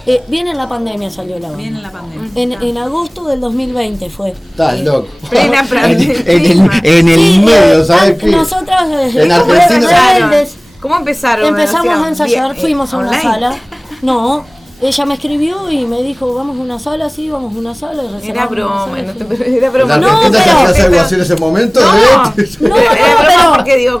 eh, bien en la pandemia salió la banda. Bien en la pandemia. En, en agosto del 2020 fue. Estás Eh, loco. Plena en, en el, en el sí, medio, eh, ¿sabes ah, qué? Nosotras eh, En Argentina- ¿Cómo empezaron? empezamos ¿Hicieron a ensayar, bien, eh, fuimos a una online? sala. No, ella me escribió y me dijo, vamos a una sala, sí, vamos a una sala. y Era broma, sala, no te- fuimos. era broma. ¿La No, pero- se hacer algo así en ese momento? No, ¿eh? No, era broma pero- porque digo,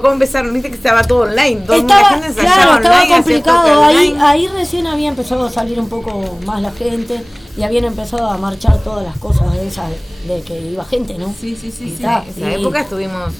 ¿cómo empezaron? Viste que estaba todo online. Todo, la Estaba, gente claro, estaba online, complicado. Ahí, ahí recién había empezado a salir un poco más la gente y habían empezado a marchar todas las cosas de esas de que iba gente, ¿no? Sí, sí, sí, sí. está, En esa y- época estuvimos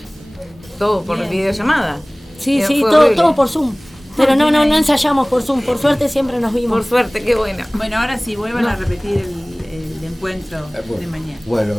todo por Bien. videollamada. Sí, sí, todo, todo por Zoom. Pero no, no, no ensayamos por Zoom. Por suerte siempre nos vimos. Por suerte, qué bueno. Bueno, ahora sí, vuelvan a repetir el, el encuentro Eh, bueno. de mañana. Bueno,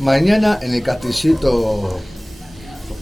mañana en el Castillito,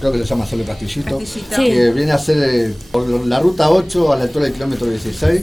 creo que lo llama solo Castillito, Castillito. Sí. que viene a ser por la ruta 8 a la altura del kilómetro 16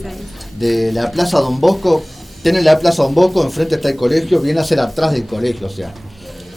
de la Plaza Don Bosco. Tiene la Plaza Don Bosco, enfrente está el colegio, viene a ser atrás del colegio, o sea.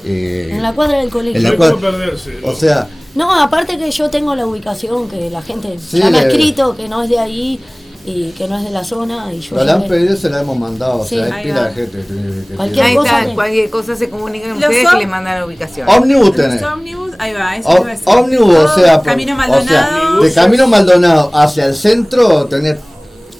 eh, En la cuadra del colegio. en la perderse. o sea, No, aparte que yo tengo la ubicación, que la gente Sí, ya me ha le- escrito que no es de ahí y que no es de la zona. Y yo la han le- pedido se la hemos mandado, o Sí. sea, hay pila de gente. que- que- Cualquier cosa está, cualquier cosa se comunican Los ustedes que les mandan la ubicación. Ómnibus tenés. Los ómnibus, ahí va, eso. Ómnibus, o Todo sea, por- Camino o Maldonado. sea, de Camino Maldonado hacia el centro tenés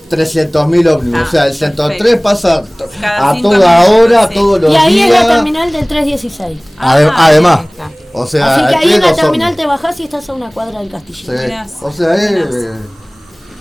300.000 ómnibus, Ah, o sea, el 103 perfecto. pasa Cada a toda minutos, hora, sí. todos los Y ahí días. es la terminal del 316. Ade- Ah, además, ahí está. O sea, Así que ahí en la terminal te bajás y estás a una cuadra del castillo. Sí, O sea, es, eh,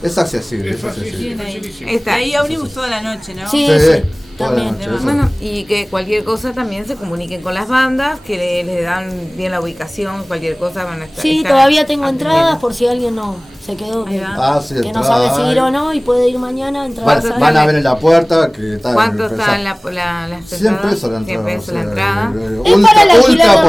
es accesible, Es accesible. Está. Ahí ómnibus toda la noche, ¿no? Sí, Sí, sí, también. noche. Bueno, y que cualquier cosa también se comuniquen con las bandas, que le- les dan bien la ubicación, cualquier cosa van a estar. Sí, estar todavía tengo atendiendo. entradas por si alguien no se quedó, que. Ah, sí, que no sabe si ir o no y puede ir mañana. Van, Entradas hay. van a ver en la puerta que está ¿Cuánto está en la, la, las 100 entradas? pesos la 100 entrada. pesos la eh, Es ultra- para el alquiler del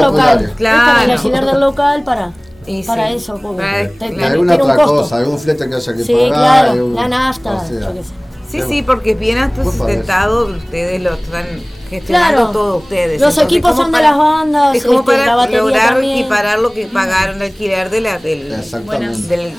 local. Es para el Claro. alquiler del local para, Y para sí. eso. Porque Para- te- tiene alguna un otra cosa, algún flete que haya que Sí, pagar. claro, la nafta, o sea, yo qué sé. Sí, sí, porque bien hasta sustentado, ustedes lo están gestionando Claro. todo ustedes. Los equipos son de las bandas, Es como este, para lograr también. equiparar lo que pagaron de alquiler de la, del,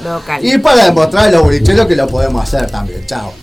local. Y para demostrar a los bolicheros que lo podemos hacer también, chao.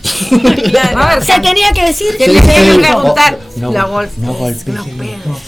Claro. A ver, Se tenía que decir Se que le tenía que preguntar No, la no golpe. el pedos.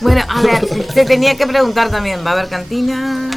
Bueno, a ver, se tenía que preguntar también, ¿va a haber cantina?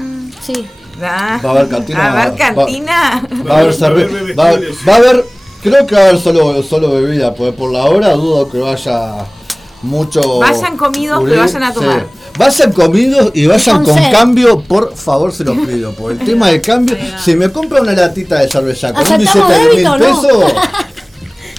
Sí. Ah, Va a haber cantina, ¿Va a haber cantina? Va a haber Va a haber cerve- va, bebestibles. va a haber, creo que va a haber solo, solo bebida, porque por la hora dudo que vaya mucho. Vayan comidos, pero vayan a tomar. Vayan comidos y vayan con con cambio, por favor se los pido. Por el tema de cambio, si me compra una latita de cerveza con un ¿Aceptamos billete de mil pesos.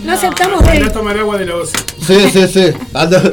No aceptamos a débito. tomar agua de la OCE. Sí, sí, sí. Ando-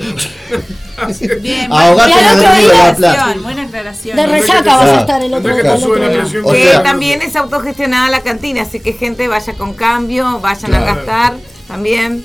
Bien, Ahogate buena en el río de la aclaración, Plata. buena aclaración. De resaca vas a estar el otro, que el día. presión. O Que sea- también es autogestionada la cantina, así que gente vaya con cambio, vayan a gastar también.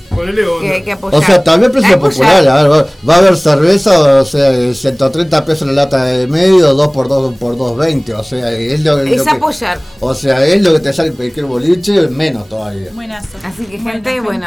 Que hay que apoyar. O sea, también precio popular, a ver, va, va a haber cerveza, o sea, 130 pesos la lata de medio, 2 por 2 por 2.20, o sea, es lo, Es lo que, apoyar. o sea, es lo que te sale cualquier boliche, menos todavía. Buenazo. Así que Bueno, gente, bueno.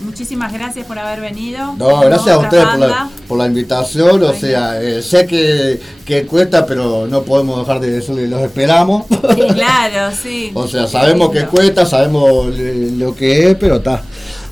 Muchísimas gracias por haber venido. No, gracias a ustedes por la, por la invitación, o sea, eh, sé que, que cuesta, pero no podemos dejar de decirle, los esperamos. Claro, sí. o sea, sabemos que cuesta, sabemos lo que es, pero está.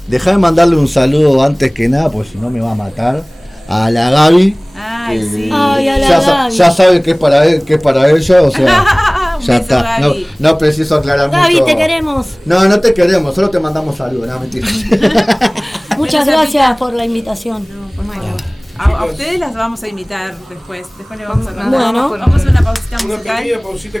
Deja de mandarle un saludo antes que nada, pues si no me va a matar, a la Gaby. Ay, que sí. Ay, a la ya, Gaby. ya sabe que es para él, que es para ella, o sea, Un ya beso, está. No, Gaby. no preciso aclarar Gaby, mucho. te queremos. No, no te queremos, solo te mandamos saludos, no mentira. Muchas gracias por la invitación. No, por favor. A, a ustedes las vamos a invitar después. Después les vamos a contar. Bueno. Vamos a hacer una pausita Una musical. pequeña pausita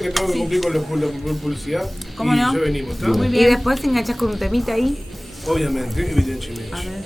que tengo que Sí. cumplir con, los- con la publicidad. ¿Cómo y no? ya venimos, ¿está? Muy Y bien. después te enganchas con un temita ahí. Obviamente, evidentemente. A ver,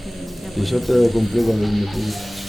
qué- y yo te cumplí con, el-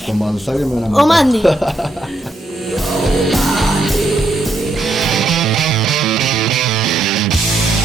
con Manzano y me van a matar. O Mandy.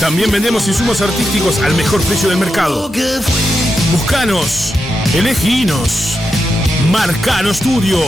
También vendemos insumos artísticos al mejor precio del mercado. Buscanos, eleginos. Marcano Studio.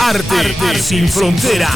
Arte, sin, fronteras.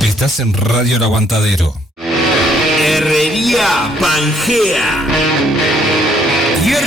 Estás en Radio El Aguantadero. Herrería Pangea.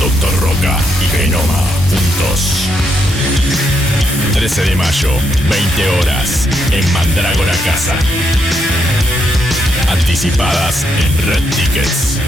Doctor Roca y Genoma juntos. 13 de mayo, 20 horas, en Mandrágora Casa. Anticipadas en Red Tickets.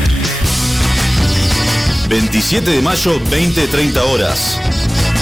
27 de mayo, 20-30 horas.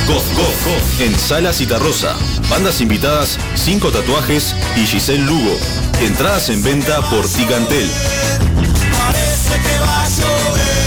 Gof, Gof, Gof, en Sala Citarrosa. Bandas invitadas, 5 tatuajes y Giselle Lugo. Entradas en venta por Ticantel. Parece que va a llover.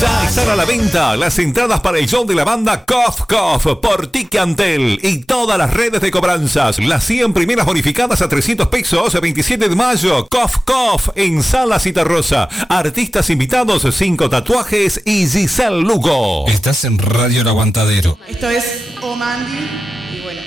Ya están a la venta las entradas para el show de la banda Cough Cough por Ticantel y todas las redes de cobranzas. Las 100 primeras bonificadas a 300 pesos, 27 de mayo. Cough Cough en Sala Citarrosa. Artistas invitados, 5 tatuajes y Giselle Lugo. Estás en Radio El Aguantadero. Esto es O Mandy y bueno,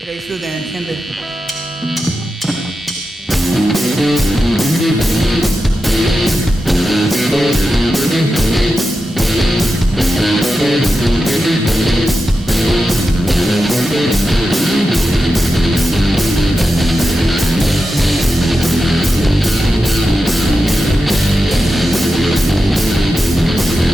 que lo disfruten, gente.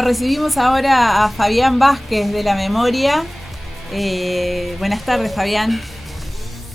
Bueno, recibimos ahora a Fabián Vázquez de la Memoria. Eh, buenas tardes, Fabián.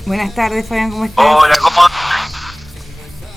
Buenas tardes, Fabián, ¿cómo estás? Hola, ¿cómo andan?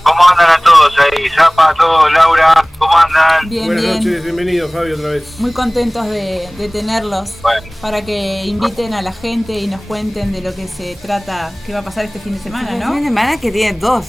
¿Cómo andan a todos ahí? Zapa, todos, Laura, ¿cómo andan? Bien, Buenas bien. noches, bienvenido Fabio otra vez. Muy contentos de, de tenerlos para que inviten a la gente y nos cuenten de lo que se trata, qué va a pasar este fin de semana, Fin ¿no? de semana que tiene dos,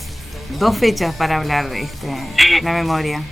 dos fechas para hablar de este, la memoria.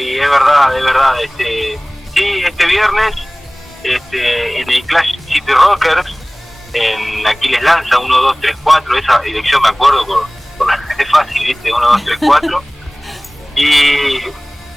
Sí, es verdad, es verdad. Este, sí, este viernes este, en el Clash City Rockers, en Aquiles Lanza, 1, 2, 3, 4, esa dirección me acuerdo, por, por es fácil, ¿viste? 1, 2, 3, 4. Y,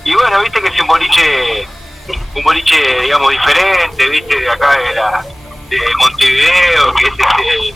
y bueno, viste que es un boliche, un boliche, digamos, diferente, viste, de acá de, la, de Montevideo, que es este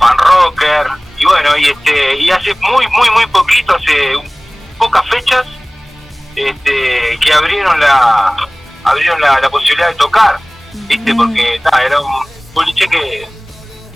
fan rocker. Y bueno, y este y hace muy, muy, muy poquito, hace un- pocas fechas, este, que abrieron la abrieron la, la posibilidad de tocar, viste, porque nada, era un boliche que,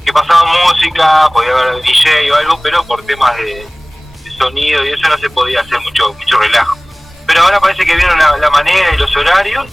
que pasaba música, podía haber DJ o algo, pero por temas de, de sonido y eso no se podía hacer mucho mucho relajo. Pero ahora parece que vieron la, la manera y los horarios,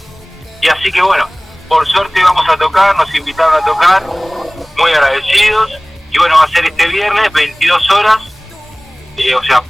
y así que bueno, por suerte vamos a tocar, nos invitaron a tocar, muy agradecidos, y bueno, va a ser este viernes, 22 horas, eh, o sea,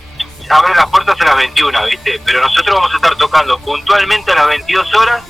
abren las puertas a las 21, ¿viste? Pero nosotros vamos a estar tocando puntualmente a las 22 horas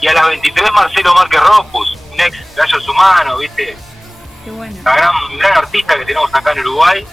y a las 23 Marcelo Márquez Ropus, un ex gallos humanos, ¿viste? Qué bueno. Una gran, un gran artista que tenemos acá en Uruguay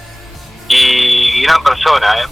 y gran persona, ¿eh?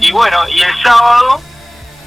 Y bueno, y el sábado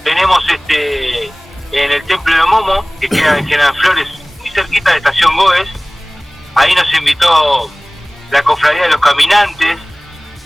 tenemos este en el Templo de Momo, que queda en General Flores, muy cerquita de Estación Goes. Ahí nos invitó la Cofradía de los Caminantes,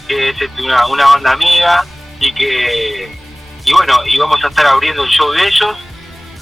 que es este, una, una banda amiga, y que, y bueno, y vamos a estar abriendo el show de ellos,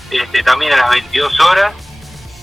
este, también a las 22 horas.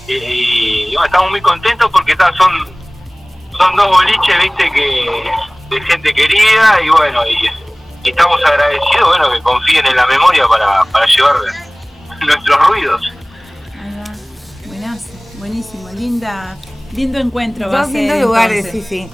Y, y, bueno, estamos muy contentos porque ta, son, son dos boliches, viste, que de gente querida, y bueno, y, y estamos agradecidos, bueno, que confíen en la memoria para, para llevar nuestros ruidos. Buenísimo, linda, lindo encuentro. va a Dos ser, lindos lugares, entonces. sí, sí.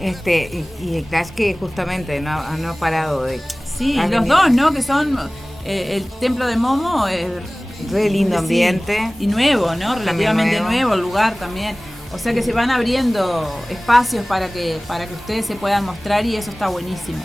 Este, y, y el Clash que justamente no, ha- no ha parado de. Sí, los venido. dos, ¿no? Que son eh, el templo de Momo. eh, Re lindo sí, ambiente. y nuevo, ¿no? Relativamente nuevo. nuevo. el lugar también. O sea que se van abriendo espacios para que para que ustedes se puedan mostrar y eso está buenísimo.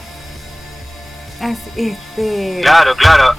Este. Claro, claro.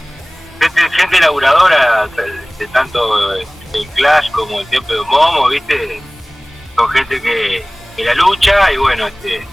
Gente, gente laburadora, de tanto el Clash como el Templo de Momo, ¿viste? Son gente que, que la lucha y bueno, este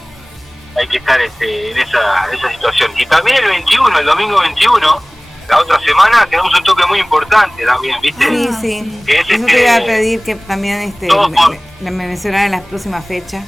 hay que estar este, en esa, en esa situación. Y también el 21, el domingo 21, la otra semana, tenemos un toque muy importante también, ¿viste? Sí, sí. Que es Eso este- te iba a pedir que también este, por- me- me mencionaran las próximas fechas.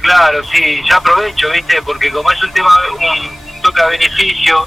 Claro, sí, ya aprovecho, ¿viste? Porque como es un tema, un, un toque a beneficio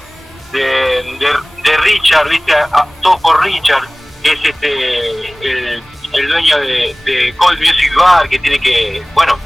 de, de, de Richard, ¿viste? A- todo por Richard, que es este el el dueño de, de Cold Music Bar, que tiene que, bueno,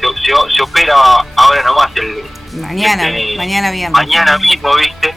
se, se- se opera ahora nomás el Mañana, este, mañana viernes. mañana mismo, ¿viste?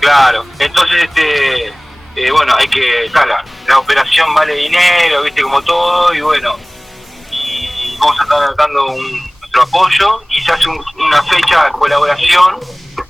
Claro, entonces, este, eh, bueno, hay que, claro, la, la operación vale dinero, ¿viste? Como todo, y bueno, y vamos a estar dando un, nuestro apoyo y se hace un- una fecha de colaboración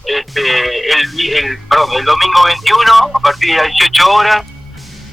este, el, el, perdón, el domingo 21 a partir de las 18 horas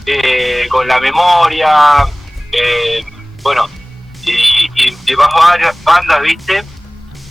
eh, con la memoria, eh, bueno, y, y, y bajo varias bandas, ¿viste?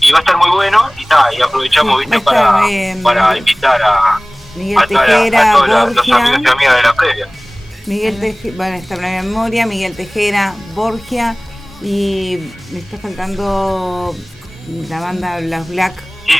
Y va a estar muy bueno y, ta, y aprovechamos, Sí, ¿viste? Para, bien. para invitar a, Miguel Tejera, a todos los amigos y amigas de la previa. Miguel Tejera, está la memoria, Miguel Tejera, Borgia y me está faltando la banda Los Black.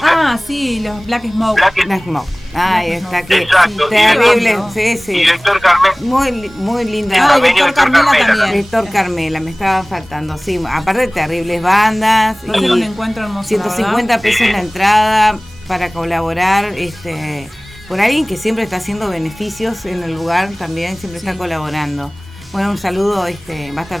Ah, sí, los Black Smoke. Black Smoke. Ahí está, que Exacto, y terrible, Director- sí, sí. y Director Carmela. Muy, muy linda. Ah, y Director Carmela también. Director Carmela, me estaba faltando, sí. Aparte de terribles bandas. Va a ser un encuentro hermoso, la 150 verdad. pesos la entrada para colaborar, este por alguien que siempre está haciendo beneficios en el lugar, también siempre está colaborando. Bueno, un saludo, este, va a estar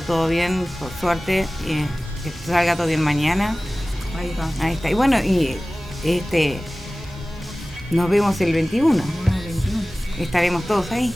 todo bien, por suerte, y, eh, que salga todo bien mañana. Ahí va. Ahí está. Y bueno, y este nos vemos el 21. Estaremos todos ahí.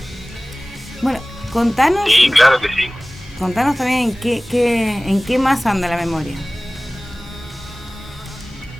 Bueno, contanos, Sí, claro que sí. contanos también en qué, qué, en qué más anda la memoria.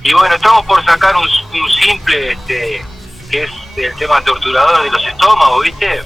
Y bueno, estamos por sacar un, un simple, este, que es el tema torturador de los estómagos, ¿viste?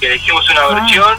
Que le hicimos una Ah. versión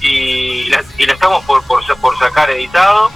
y la, y la estamos por, por sacar editado.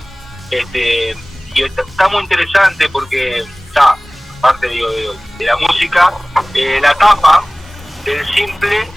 Este, y está, está muy interesante porque está, aparte digo, de, de la música, eh, la tapa del simple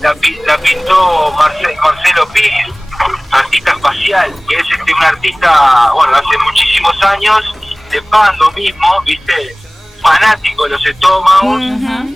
la, la pintó Marce- Marcelo Piris, artista espacial, que es este, un artista, bueno, hace muchísimos años, de Pando mismo, viste, fanático de los estómagos,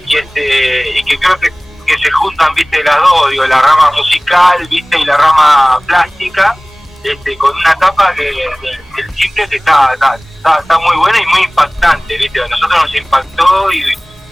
y este y que creo que, que se juntan, viste, las dos, digo, la rama musical, viste, y la rama plástica, este, con una tapa que el simple que está, está, está, está muy buena y muy impactante, viste, a nosotros nos impactó y,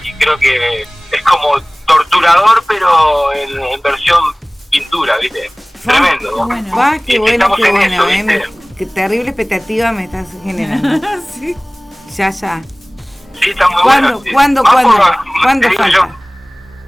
y creo que es como torturador, pero en, en versión pintura, viste, tremendo. ¿no? Va, qué bueno, estamos qué en bueno, eso, eh, ¿viste? qué terrible expectativa me estás generando. sí. Ya, ya. Sí, está muy ¿Cuándo, bueno. sí. cuándo, Va cuándo? por- ¿Cuándo yo,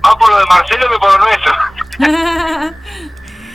Más por lo de Marcelo que por lo nuestro.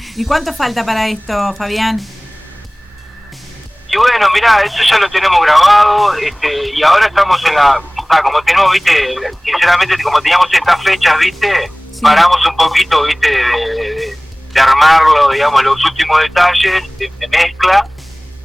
¿Y cuánto falta para esto, Fabián? Y bueno, mira, eso ya lo tenemos grabado, este, y ahora estamos en la, ah, como tenemos, viste, sinceramente, como teníamos estas fechas, viste, paramos un poquito, viste, de, de- armarlo, digamos, los últimos detalles de, de mezcla,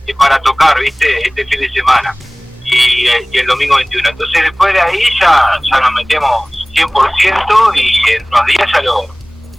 y para tocar, viste, este fin de semana, y, eh, y el domingo 21. Entonces después de ahí ya, ya nos metemos 100% y en unos días ya lo,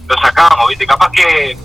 lo sacamos, viste, capaz que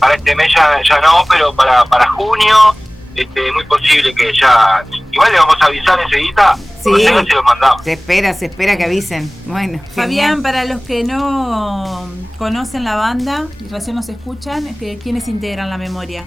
para este mes ya, ya no, pero para, para junio, este, muy posible que ya, igual le vamos a avisar enseguida, Sí. se lo mandamos. Se espera, se espera que avisen. Bueno, Fabián, para los que no conocen la banda y recién nos escuchan, este, ¿quiénes integran la memoria?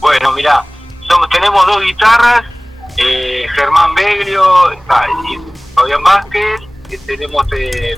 Bueno, mirá, somos, tenemos dos guitarras, eh, Germán Beglio ah, y Fabián Vázquez, eh, tenemos eh,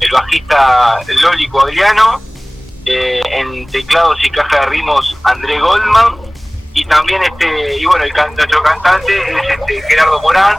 el bajista Loli Coagliano, eh, en teclados y caja de ritmos André Goldman, y también este, y bueno, el can- cantante es este Gerardo Morán,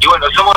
y bueno, somos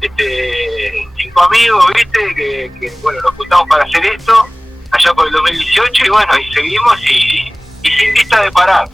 este cinco amigos, viste, que, bueno, nos juntamos para hacer esto, allá por el 2018, y bueno, y seguimos y, y sin vista de parar.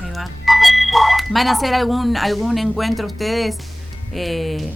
Ahí va. ¿Van a hacer algún, algún encuentro ustedes eh,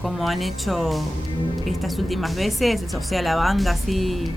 como han hecho estas últimas veces? O sea, la banda así,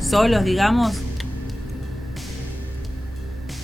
solos, digamos.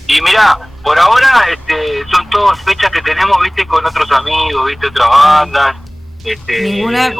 Y mira, por ahora este, son todas fechas que tenemos, viste, con otros amigos, viste, otras bandas, este, Ninguna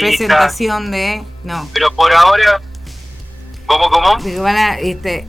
presentación de. No. Pero por ahora, ¿cómo, cómo? Van a, este,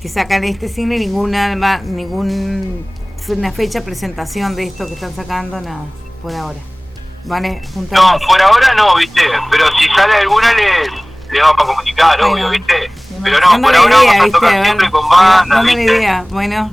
que sacan este cine, ninguna, ningún, una fecha presentación de esto que están sacando, nada, por ahora. Van a juntar. No, por ahora no, viste, pero si sale alguna les, les vamos a comunicar, obvio, viste. Pero no, Dándole por ahora idea, vamos a ¿viste? tocar A siempre con bandas, dándole viste. idea, bueno.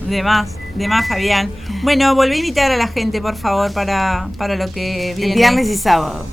De más, de más, Fabián. Bueno, volví a invitar a la gente, por favor, para, para lo que viene. El viernes y sábado.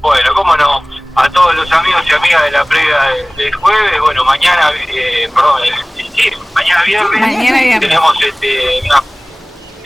Bueno, cómo no. a todos los amigos y amigas de la previa del, jueves. Bueno, mañana, eh, perdón, el- el- sí, mañana viernes, Mañana viernes. tenemos este, una,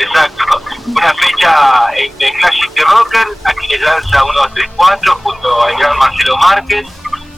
exacto, una fecha en el Clash City Rocker, aquí les lanza 1234 junto al gran Marcelo Márquez.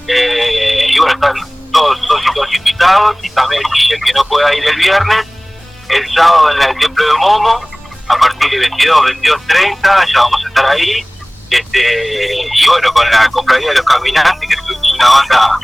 Eh, y bueno, están todos, todos invitados y también el que no pueda ir el viernes, el sábado en el Templo de Momo, a partir de 22, 22, 30, ya vamos a estar ahí. Este, y bueno, con la cofradía de los caminantes, que es una banda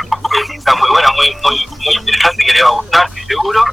que está muy buena, muy, muy, muy interesante, que le va a gustar, estoy seguro.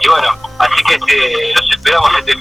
Y bueno, así que este, los esperamos este de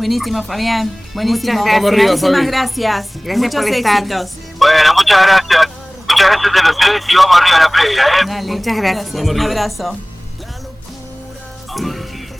Buenísimo, Fabián. Buenísimo. Muchas gracias. Arriba, Muchísimas Fabi. gracias. Gracias Muchos por estar. éxitos. Bueno, muchas gracias. Muchas gracias a los tres y vamos arriba a la previa, ¿eh? Dale, Muchas gracias. Un abrazo.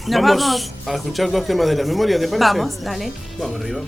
Nos vamos, vamos. a escuchar dos temas de la memoria, ¿te parece? Vamos, dale. Vamos arriba.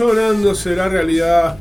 Sonando, sonando será realidad.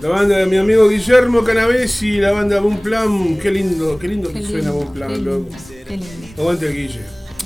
La banda de mi amigo Guillermo Canavesi, la banda Boom Plan. Qué lindo, qué lindo Qué que suena lindo, Boom Plan, qué lindo, loco. qué lindo. Aguante el Guille.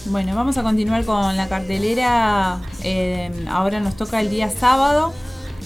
Bueno, vamos a continuar con la cartelera. Eh, ahora nos toca el día sábado.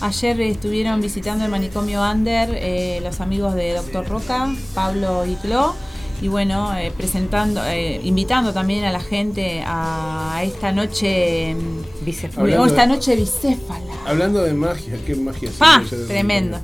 Ayer estuvieron visitando el manicomio Under eh, los amigos de Doctor Roca, Pablo y Clo. Y bueno, eh, presentando, eh, invitando también a la gente a esta noche bicéfala. Hablando esta noche bicéfala. Hablando de magia, qué magia. Ah, tremendo.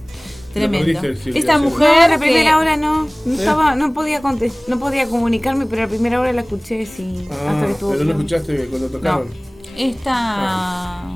Tremendo. Esta mujer. No, la que- primera hora no. No, estaba, no podía contest- no podía comunicarme, pero la primera hora la escuché sí. Ah, hasta que estuvo pero no bien. escuchaste cuando tocaron. Esta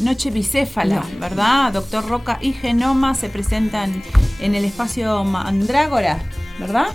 noche bicéfala, ¿verdad? Doctor Roca y Genoma se presentan en el espacio Mandrágora, ¿verdad?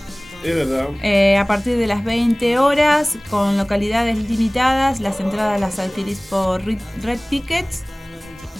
Es verdad. Eh, a partir de las 20 horas, con localidades limitadas, las entradas las adquirís por Red Tickets.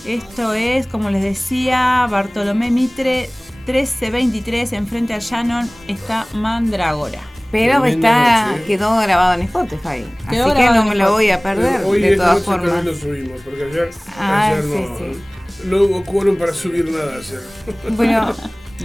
Esto es, como les decía, Bartolomé Mitre 1323, enfrente al Shannon está Mandrágora. Pero está, noche. quedó grabado en Spotify. Quedó así que no me lo voy a perder, Hoy de esta todas noche formas. también lo subimos, porque ayer, Ah, ayer sí, no, sí. no hubo quórum para subir nada ayer. Bueno,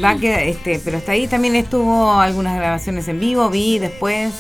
va a quedar, este, pero hasta ahí también estuvo algunas grabaciones en vivo, vi después.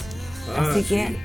Ah, así sí. que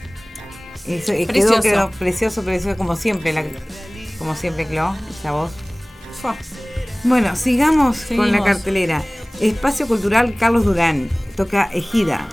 eso, Precioso. quedó, quedó precioso, precioso como siempre, la, como siempre, Clo, esa voz. Bueno, sigamos con la cartelera. Espacio Cultural Carlos Durán, toca Ejida.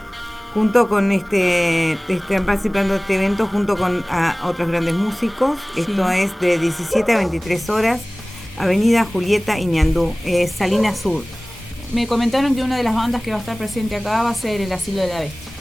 Junto con este, están participando de este evento junto con a otros grandes músicos. Esto es de 17 a 23 horas. Avenida Julieta Iñandú, eh, Salina Sur. Me comentaron que una de las bandas que va a estar presente acá va a ser el Asilo de la Bestia.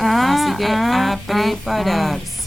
Ah, Así que ah, a prepararse.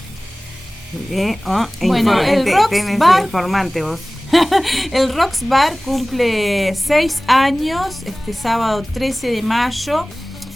Eh, oh, e Bueno, el te- Rocks tenés Bar- informante vos. El Rocks Bar cumple 6 años este sábado 13 de mayo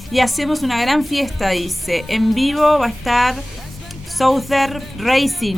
y hacemos una gran fiesta, dice. En vivo va a estar Southern Racing.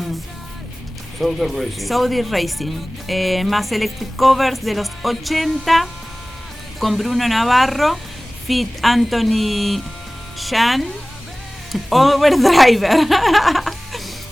Southern Racing. Saudi Racing. eh, más Electric Covers de los 80 con Bruno Navarro, Fit Anthony Shan, Overdriver.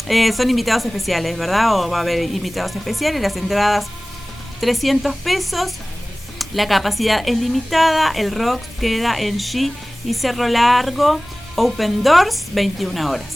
Eh, son invitados especiales, ¿verdad? O va a haber invitados especiales. Las entradas 300 pesos. La capacidad es limitada. El rock queda en G y Cerro Largo. Open Doors, 21 horas.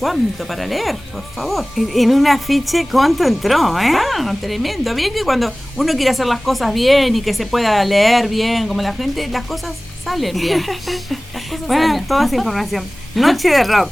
¿Cuánto para leer? Por favor. En un afiche, ¿cuánto entró, eh? Ah, tremendo. Bien que cuando uno quiere hacer las cosas bien y que se pueda leer bien, como la gente, las cosas salen bien. Las cosas Bueno, salen. toda esa información. Noche de rock.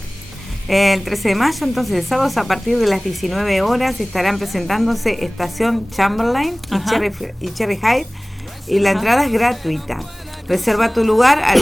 El 13 de mayo, entonces, el sábado a partir de las 19 horas estarán presentándose Estación Chamberlain y. Cherry, y Cherry Hyde y la Ajá. entrada es gratuita. Reserva tu lugar al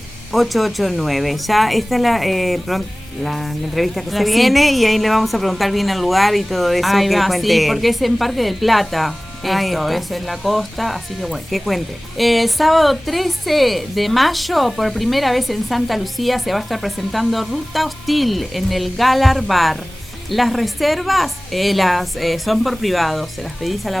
095-576-889. Ya esta es la, eh, la, la entrevista que La se sí. viene y ahí le vamos a preguntar bien el lugar y todo eso Ahí que va, cuente sí, porque es en Parque del Plata. Esto es en la costa, así que bueno. Que cuente. El sábado 13 de mayo, por primera vez en Santa Lucía, se va a estar presentando Ruta Hostil en el Galar Bar. Las reservas eh, las eh, son por privado, se las pedís a la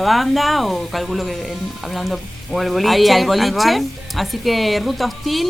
banda o calculo que en- hablando O al boliche, ahí al boliche. Así que Ruta Hostil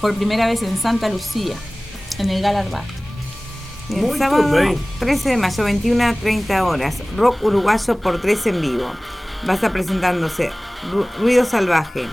por primera vez en Santa Lucía, en el Galar Bar. El Muy sábado bien. 13 de mayo, 21 a 30 horas. Rock uruguayo por 3 en vivo. Va a estar presentándose Ru- Ruido Salvaje,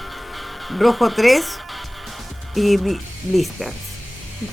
Rojo 3 y Bli- Blisters.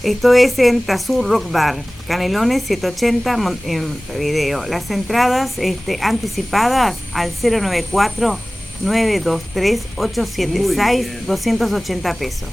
Esto es en Tazú Rock Bar, Canelones 780 Mon- en Montevideo. Las entradas este, anticipadas al 094 923 876 280 pesos.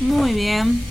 Muy bien.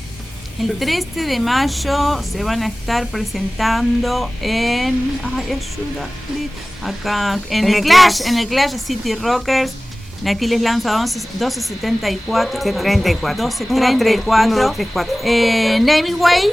El 13 de mayo se van a estar presentando en. Ay, ayuda, please. Acá. En, En el, el Clash, Clash. En el Clash City Rockers. En Aquiles Lanza 11 1274. 34. 1234. Uno, dos, tres, cuatro. Eh, Naming Way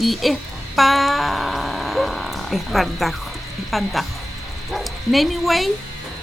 y Espa. Espantajo. Espantajo. Naming Way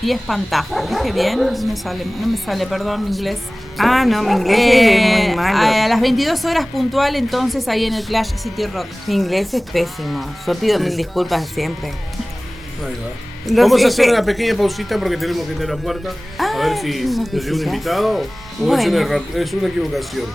y Espantajo. Dije bien, no me sale, no me sale, perdón, mi inglés. Ah, no, mi inglés Eh, es muy malo. A, a las 22 horas puntual, entonces ahí en el Clash City Rock. Mi inglés es pésimo. Yo pido mil disculpas siempre. Ahí va. Los Vamos a hacer una pequeña pausita porque tenemos que ir a la puerta a ver si nos llega un invitado o es, una, error- es una equivocación.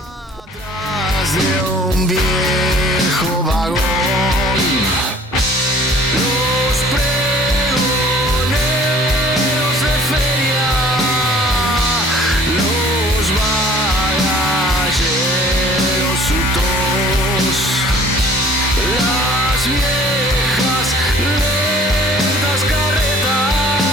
de un viejo vagón.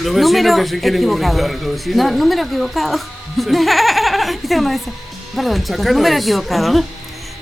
Los vecinos Número que se quieren equivocado. No, número equivocado. Perdón, chicos, Acá número equivocado.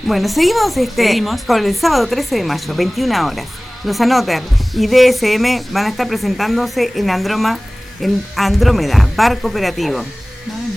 Bueno, seguimos, este, Seguimos. con el sábado 13 de mayo, 21 horas. Los Anoter y DSM van a estar presentándose en Androma, en Andrómeda, bar cooperativo. Ay,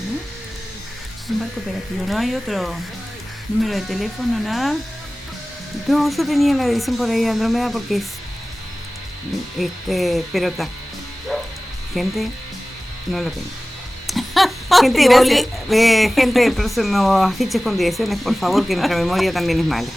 ¿no? Un bar cooperativo, ¿no hay otro número de teléfono, nada? No, yo tenía la edición por ahí de Andrómeda porque es. Este. Pero está. Gente, no lo tengo. Gente, boli- eh, gente de próximos afiches con direcciones, por favor, que nuestra memoria también es mala.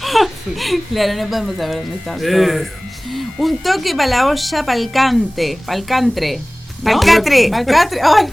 Claro, no podemos saber dónde están Eh. Un toque para la olla palcante, palcantre. ¿no? Palcatre. Palcatre. Ay.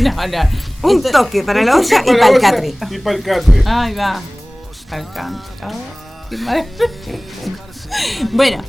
No, no. Un Esto- toque para la olla y Para palcatre. Y palcatre. Ahí va. Palcantre. Ay, qué madre. bueno.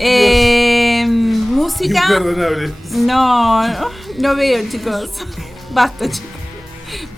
Eh, música. Imperdonable. No, no, no veo, chicos. Basta, chicos.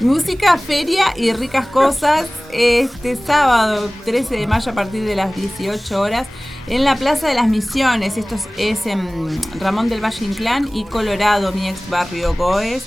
Música, feria y ricas cosas este sábado 13 de mayo a partir de las 18 horas en la Plaza de las Misiones. Esto es, es en Ramón del Valle Inclán y Colorado, mi ex barrio Goes.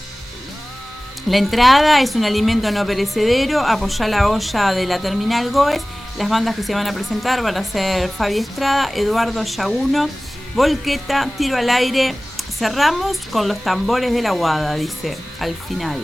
La entrada es un alimento no perecedero, apoya la olla de la Terminal Goes. Las bandas que se van a presentar van a ser Fabi Estrada, Eduardo Yaguno, Volqueta, Tiro al Aire. Cerramos con los tambores de la Guada, dice, al final.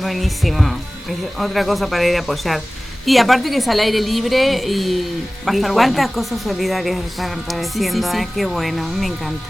Buenísimo. Es otra cosa para ir a apoyar. Y aparte que es al aire libre y va a ¿Y estar cuántas bueno. cosas solidarias están apareciendo? Sí, sí, sí. eh? Qué bueno, me encanta.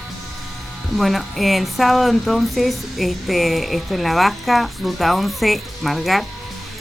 Bueno, el sábado entonces, este, esto en la Vasca, Ruta 11, Margar,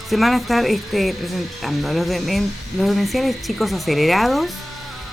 se van a estar este, presentando los, demen- los demenciales chicos acelerados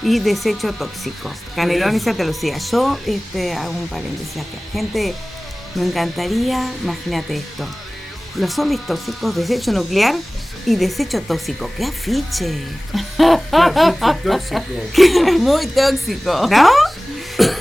y desecho tóxico. Canelón y Santa Lucía. Yo este, hago un paréntesis acá. Gente, me encantaría, imagínate esto, Los zombies tóxicos, desecho nuclear y desecho tóxico. ¡Qué afiche! Muy tóxico. ¿No?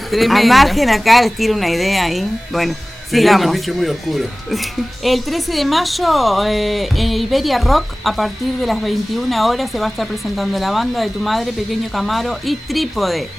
Tremendo. Al margen acá les tiro una idea ahí. Bueno, sigamos. afiche muy oscuro. El 13 de mayo eh, en Iberia Rock, a partir de las 21 horas, se va a estar presentando la banda de tu madre, Pequeño Camaro y Trípode.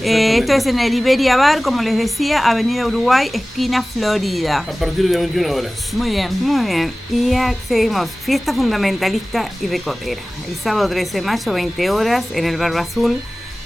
Eh, esto es en el Iberia Bar, como les decía, Avenida Uruguay, esquina Florida. A partir de 21 horas. Muy bien. Muy bien. Y ya seguimos. Fiesta fundamentalista y recotera. El sábado 13 de mayo, 20 horas, en el Barba Azul.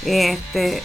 Este.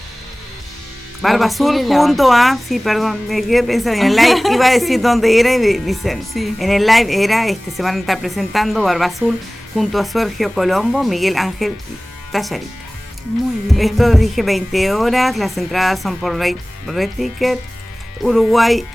Barba Azul la- junto a. Sí, perdón, me quedé pensando en el live. Iba a decir dónde era y dicen. En el live era, este, se van a estar presentando Barba Azul junto a Sergio Colombo, Miguel Ángel Tallarita. Muy bien. Esto dije 20 horas, las entradas son por Red, Red Ticket, Uruguay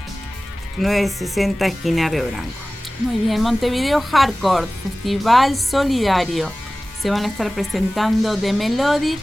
960 esquina Río Branco. Muy bien, Montevideo Hardcore, Festival Solidario. Se van a estar presentando The Melodic,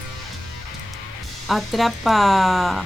Atrapa...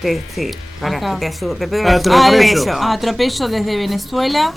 Te, sí, para Acá. que te. Te pego Atropello. Atropello desde Venezuela.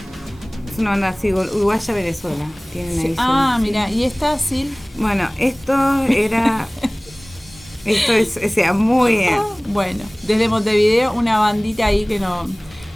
Es una banda así, uruguaya Venezuela. Tienen ahí Sí, Ah, mira, y esta sí. Bueno, esto era. esto es, o sea, muy bien. Bueno, desde Montevideo, una bandita ahí que no.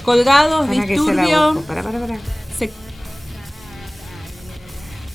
Colgados, Para Disturbio. Para, para, para. Se-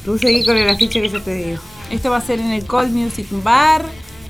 Tú seguí con el afiche que yo te digo. Esto va a ser en el Cold Music Bar,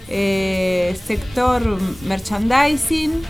eh, sector merchandising,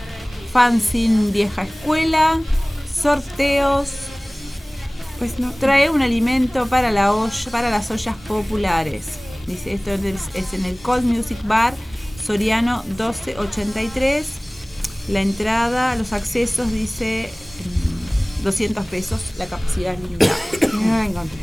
fanzine vieja escuela, sorteos. Pues no. Trae un alimento para la olla, para las ollas populares. Dice, esto es, es en el Cold Music Bar, Soriano 1283. La entrada, los accesos dice mm, 200 pesos, la capacidad es limitada. No la encontré.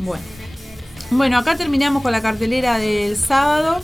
Bueno. Bueno, acá terminamos con la cartelera del sábado.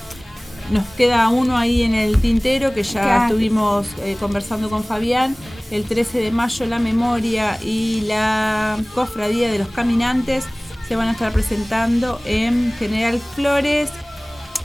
Nos queda uno ahí en el tintero que ya Claro. estuvimos eh, conversando con Fabián. El 13 de mayo la memoria y la cofradía de los caminantes se van a estar presentando en General Flores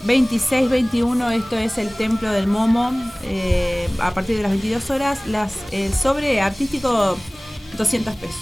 26-21. Esto es el templo del Momo eh, a partir de las 22 horas. Las, el sobre artístico 200 pesos.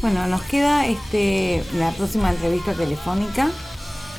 Bueno, nos queda este la próxima entrevista telefónica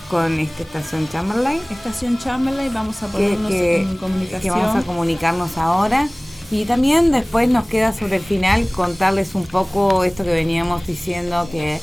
con esta estación Chamberlain. Estación Chamberlain, vamos a ponernos que- en comunicación. que vamos a comunicarnos ahora. Y también después nos queda sobre el final contarles un poco esto que veníamos diciendo, que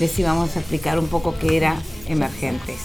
les íbamos a explicar un poco qué era emergentes.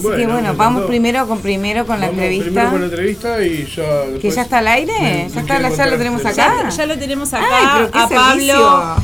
Así Bueno, que bueno, vamos primero con primero con la Vamos entrevista. Primero con la entrevista y ya. ¿Que ya está al aire? me- me ¿Ya, está, ya lo tenemos acá? Ya, ya lo tenemos Ay, acá pero qué a Pablo.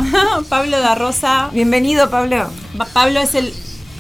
Pablo da Rosa. Bienvenido, Pablo. Pa- Pablo es el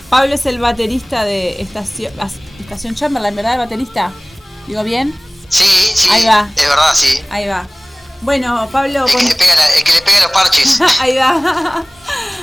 Pablo es el baterista de estación Estación Chamberlain, ¿verdad? El baterista. ¿Digo bien? Sí, sí, Ahí va. es verdad, sí. Ahí va. Bueno, Pablo, El que, le pega la- el que le pega los parches. ahí va.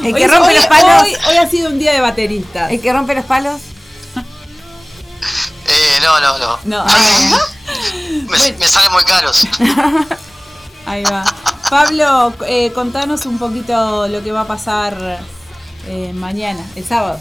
El Hoy que es- rompe hoy- los palos. Hoy, hoy ha sido un día de baterista. ¿El que rompe los palos? Eh, no, no, no. No. Me, me salen muy caros. Ahí va. Pablo, eh, contanos un poquito lo que va a pasar eh, mañana, el sábado.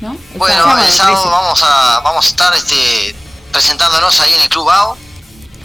¿No? El Bueno, sábado, el sábado 13. vamos a, vamos a estar este, presentándonos ahí en el Club AO.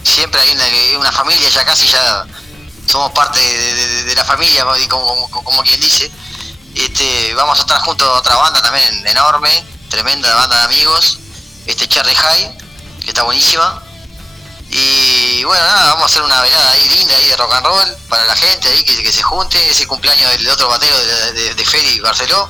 Siempre hay una, una familia, ya casi ya somos parte de, de- de la familia, como, como, como quien dice. Este, vamos a estar junto a otra banda también enorme, tremenda banda de amigos, este Cherry High, que está buenísima. Y bueno, nada, vamos a hacer una velada ahí linda ahí de rock and roll para la gente ahí que, que se junte, ese cumpleaños del otro batero de, de, de Feli Barceló.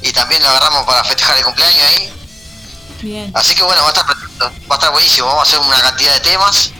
Y también lo agarramos para festejar el cumpleaños ahí. Bien. Así que bueno, va a estar, va a estar buenísimo, vamos a hacer una cantidad de temas.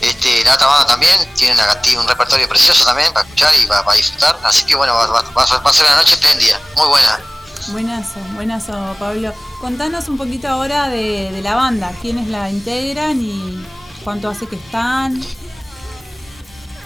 Este, la otra banda también tiene una cantidad, un repertorio precioso también para escuchar y para, para disfrutar. Así que bueno, va, va- va a ser- va a ser una noche espléndida, muy buena. Buenazo, buenazo, Pablo. Contanos un poquito ahora de, de la banda, quiénes la integran y cuánto hace que están.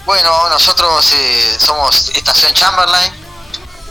Bueno, nosotros eh, somos Estación Chamberlain,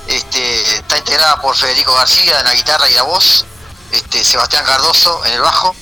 este, está integrada por Federico García en la guitarra y la voz, este, Sebastián Cardoso en el bajo,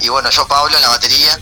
y bueno, yo Pablo en la batería.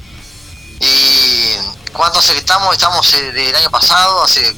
Y ¿cuánto hace que estamos? Estamos eh, del año pasado, hace,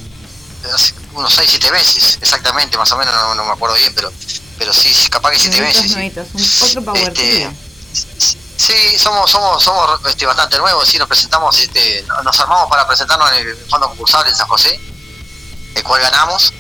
hace unos 6, 7 meses, exactamente, más o menos, no, no me acuerdo bien, pero pero sí, sí, capaz que 7 Nuevitos, meses. sí. nuevitos, un- otro power Este. Sí, somos somos somos este, bastante nuevos, sí, nos presentamos, este, nos armamos para presentarnos en el Fondo Concursable en San José, el cual ganamos.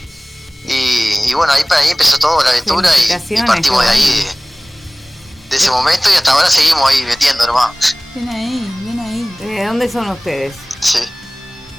Y, y bueno, ahí, ahí empezó todo la aventura y, y partimos de ahí, de, de ese momento y hasta ahora seguimos ahí metiendo nomás. Ven ahí, ven ahí. ¿De dónde son ustedes? Sí.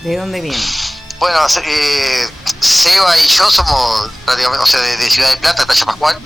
¿De dónde vienen? Bueno, eh, Seba y yo somos prácticamente, o sea, de, de Ciudad de Plata, de Playa Pascual,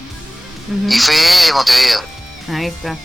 y Fede de Montevideo. Ahí está.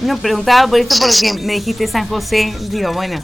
No, preguntaba por esto porque me dijiste San José. Digo, bueno,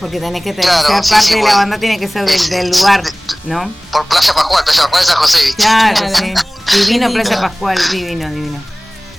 porque tenés que tener, Claro, parte sí, de la banda, tiene que ser del, del lugar, ¿no? Por Playa Pascual, Playa Pascual de San José. ¿viste? Claro, sí. Divino. Playa Pascual, divino, divino.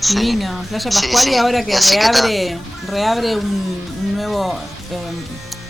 Divino, Playa Pascual sí. y ahora que reabre, reabre un, un nuevo, eh,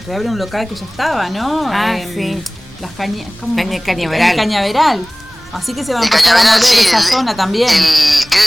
reabre un local que ya estaba, ¿no? Ah, Em, sí. Las cañas, ¿cómo? Caña- Cañaveral. El Cañaveral. Así que se va a empezar a mover sí, esa el- zona también. El, que,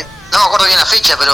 eh, no me acuerdo bien la fecha, pero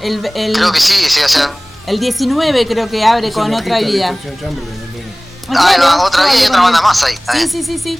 El, el, creo que sí, sí, o sea, el 19 creo que abre con otra vida. ah, va, otra vez y otra banda más ahí. Sí, sí, sí, sí.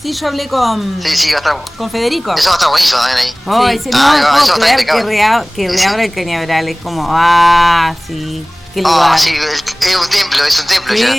Sí, yo hablé con, Sí, sí, va a estar, con Federico. eso va a estar buenísimo también ahí. Oh, Sí. ese- Ah, no ahí va, puedo creer que, impecable. rea- que reabra el Cañaveral. Es como, ah, sí, qué lugar. Ah, sí, es un templo, es un templo Sí, ya.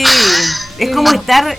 es como estar.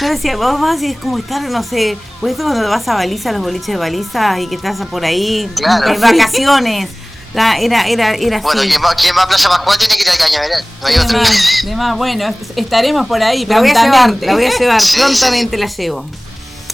Yo decía, vos vas y es como estar, no sé, pues esto cuando vas a baliza, los boliches de baliza y que estás por ahí, Claro. en vacaciones. La- era, era, era Bueno, así. quien va, va a Playa Pascual tiene que ir al Cañaveral, no hay De otra. más, de más. Bueno, est- estaremos por ahí La voy a llevar, prontamente. la voy a llevar, Sí, prontamente la llevo.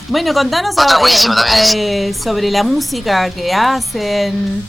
Bueno, contanos a eh, eh, sobre la música que hacen.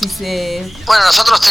Si se. Bueno, nosotros te,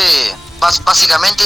básicamente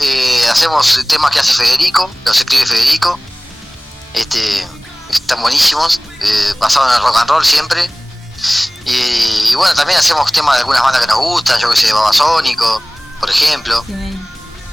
eh, hacemos temas que hace Federico, los escribe Federico. Este, están buenísimos, eh, basados en el rock and roll siempre. Y, y bueno, también hacemos temas de algunas bandas que nos gustan, yo que sé, Babasónico, por ejemplo.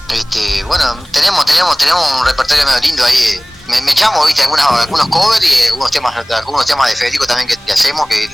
Este, bueno, tenemos, tenemos, tenemos un repertorio medio lindo ahí. eh. Me, me echamos, viste, algunas, algunos covers y algunos temas, algunos temas de Federico también que, que hacemos, que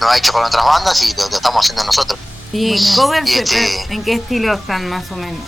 nos ha hecho con otras bandas y lo, lo estamos haciendo nosotros. ¿Y Bueno. covers Y este- en qué estilo están más o menos?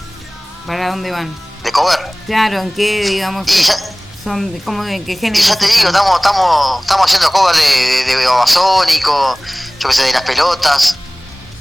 ¿Para dónde van? De cover. Claro, en qué, digamos, ya, son, como en qué género. Y ya te digo, estamos, estamos, estamos haciendo cover de, de, de Babasónico, yo que sé, de las pelotas.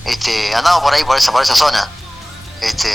Este, andamos por ahí, por esa, por esa zona. Este,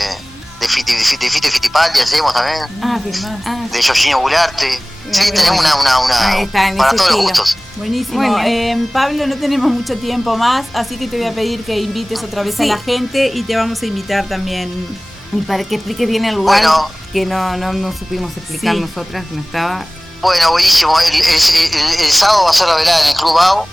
de Fiti, de Fiti, de Fito y Fitipaldi hacemos también, Ah. Ah, de Giorgino Bularte. Sí, tenemos una, una, una está, para todos los gustos. Buenísimo. Bueno. Eh, Pablo, no tenemos mucho tiempo más, así que te voy a pedir que invites otra vez Sí. a la gente y te vamos a invitar también. Y para que expliques bien el lugar, Bueno. que no, no, no supimos explicar Sí. nosotras, no estaba. Bueno, buenísimo. El, el- el- el sábado va a ser la velada en el Club BAO.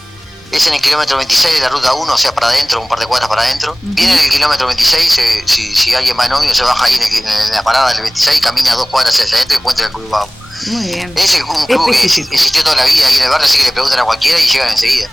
Es en el kilómetro 26 de la ruta 1, o sea, para adentro, un par de cuadras para adentro. Viene en el kilómetro 26, eh, si, si alguien va en ómnibus, se baja ahí en, el- en la parada del 26, camina dos cuadras hacia adentro y encuentra el Club BAO. Muy bien. Es el- un club que existió toda la vida aquí en el barrio, así que le preguntan a cualquiera y llegan enseguida.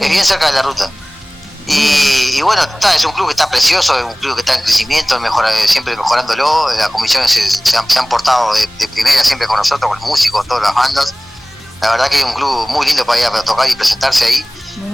Es bien cerca de la ruta. Y, y bueno, está, es un club que está precioso, es un club que está en crecimiento, mejora, siempre mejorándolo. Las comisiones se, se han, se han portado de, de primera siempre con nosotros, con los músicos, todas las bandas. La verdad que es un club muy lindo para ir a tocar y presentarse ahí.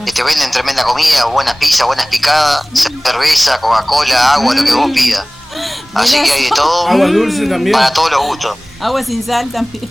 Este, venden tremenda comida, buenas pizzas, buenas picadas, cerveza, Coca-Cola, agua, lo que vos pidas. Así que hay de todo. Agua dulce también. Para todos los gustos. Agua sin sal también.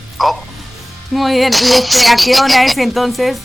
Muy bien. ¿Y este, a qué hora es entonces?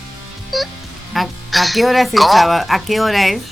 ¿A, a qué hora es el ¿Cómo? sábado? ¿A qué hora es?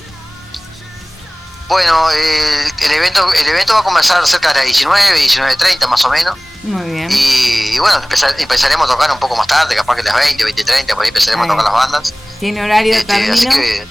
Bueno, el, el evento el evento va a comenzar cerca de las 19, 19.30 más o menos. Muy bien. Y, y bueno, empezar- empezaremos a tocar un poco más tarde, capaz que las 20, 20.30, por ahí empezaremos a tocar las bandas. ¿Tiene horario de Este, así término? que,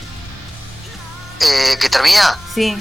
eh, que termina, Sí.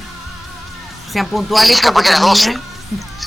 Sean puntuales Y capaz que a las 12. termina.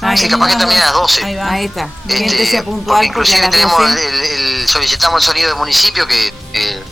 Ahí sí, capaz que termine a las 12. Ahí va. Ahí está. Este, sea porque puntual porque a inclusive tenemos 12. el, el- solicitamos el sonido del municipio que eh,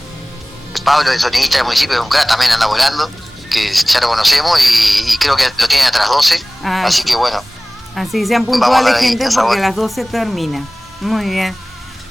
Pablo, el sonidista del municipio, es un crack, también anda volando, que ya lo conocemos y, y creo que lo tienen hasta las 12. Ah, así que bueno, Así sean puntuales, gente, porque a las 12 termina. Muy bien.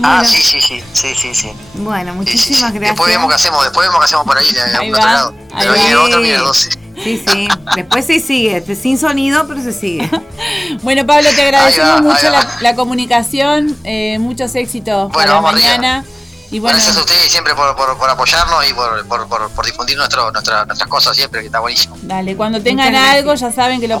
ah, Bueno, sí, sí, sí, sí, sí, sí. bueno Sí, sí, muchísimas sí. gracias. Después vemos qué hacemos, después vemos qué hacemos por ahí, en Ahí algún va, otro lado. ahí Pero ahí otro viene a las 12. Sí, sí. Después se sigue, sin sonido, pero se sigue. Bueno, Pablo, te agradecemos va, mucho la, la comunicación, eh, muchos éxitos Bueno, para vamos arriba. Mañana. Y bueno, Gracias a ustedes siempre por, por, por apoyarnos y por, por, por, por difundir nuestro, nuestra- nuestras cosas siempre, que está buenísimo. dale, cuando tengan algo ya saben que lo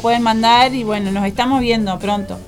pueden mandar y bueno, nos estamos viendo pronto.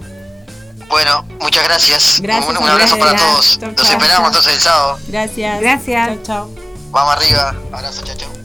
Bueno, muchas gracias. Gracias, un, un abrazo para gracias. todos. Chau, Los chau. esperamos entonces el sábado. Gracias. Gracias. Chao, chao. Vamos arriba. Abrazo, chao, chao.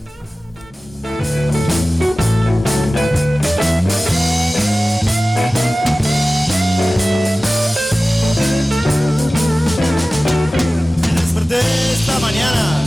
Me desperté esta mañana,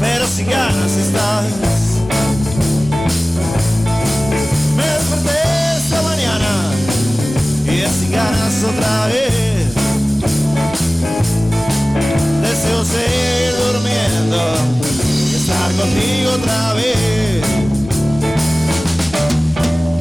pero sin ganas estás. Me desperté esta mañana y sin ganas otra vez. Deseo seguir durmiendo y estar contigo otra vez.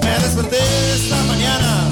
Me desperté esta mañana,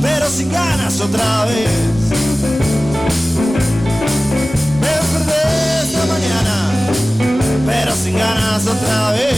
pero sin ganas otra vez. Otra vez.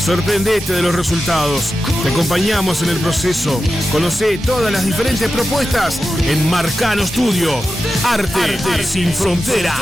sorprendete de los resultados. Te acompañamos en el proceso. Conoce todas las diferentes propuestas en Marcano Studio. Arte, sin fronteras.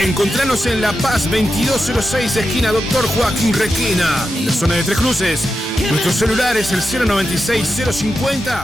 Encontranos en La Paz 2206, esquina Doctor Joaquín Requena, en la zona de Tres Cruces. Nuestro celular es el 096 050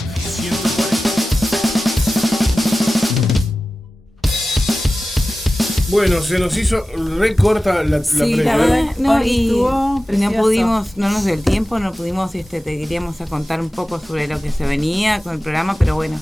Bueno, se nos hizo re corta la, la Sí, previa. la verdad, no, y, no pudimos, no nos dio el tiempo, no pudimos, este, te queríamos a contar un poco sobre lo que se venía con el programa, pero bueno,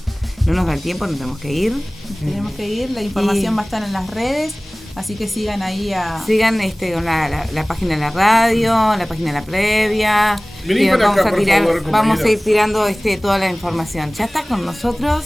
no nos da el tiempo, nos tenemos que ir. Tenemos que ir, la información Y- va a estar en las redes, así que sigan ahí a... Sigan este, con la, la- la página de la radio, la página de la previa. Vení y para vamos acá, a por tirar, favor, vamos a ir tirando este, toda la información. Ya está con nosotros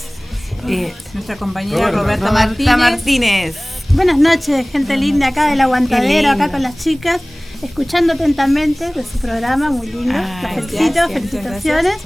eh, nuestra compañera Roberta, Roberta Martínez. Martínez. Buenas noches, gente linda acá del aguantadero, acá con las chicas, escuchando atentamente de su programa, muy lindo. Ay, Las felicito, gracias, felicitaciones.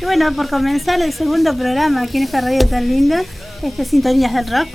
Y bueno, por comenzar el segundo programa aquí en esta radio tan linda, este Sintonías del Rock.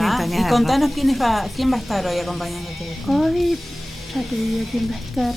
Va. Y contanos quién, es va, quién va a estar hoy acompañándote. Hoy, ya te digo quién va a estar.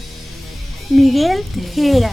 Miguel Tejera,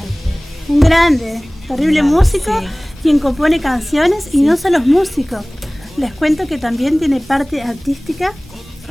un grande, terrible músico, quien compone canciones y no solo es músico. Les cuento que también tiene parte artística,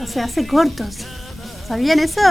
o sea, hace cortos. ¿Sabían eso?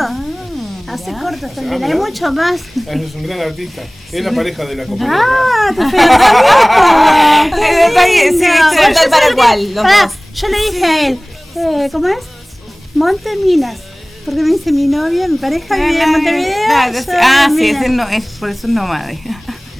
hace cortos también, hay mucho más. Es un gran artista. Es la pareja de la compañera. Ah, te felicito. Sí, viste, yo le dije a él, eh, ¿cómo es? Monte Minas. Porque me dice mi novia, mi pareja vive en Montevideo. Ah, sí, ese no, es, por eso es nómade.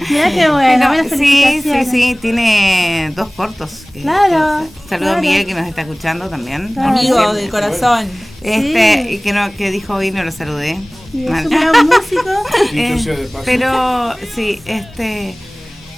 Mirá qué bueno, sí, sí, sí, tiene dos cortos. que- Claro, que- Saludo claro. a Miguel que nos está escuchando también. Claro. Amigo del corazón. Este, Sí. y que no, que dijo hoy no lo saludé. Y es Mal. un gran músico. Eh, pero sí, este,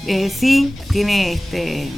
eh, sí, tiene este.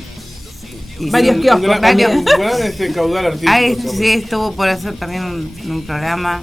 Varios kioscos Un gran, varios- un gran, este, caudal artístico. Ah, es- sí, estuvo por hacer también un programa,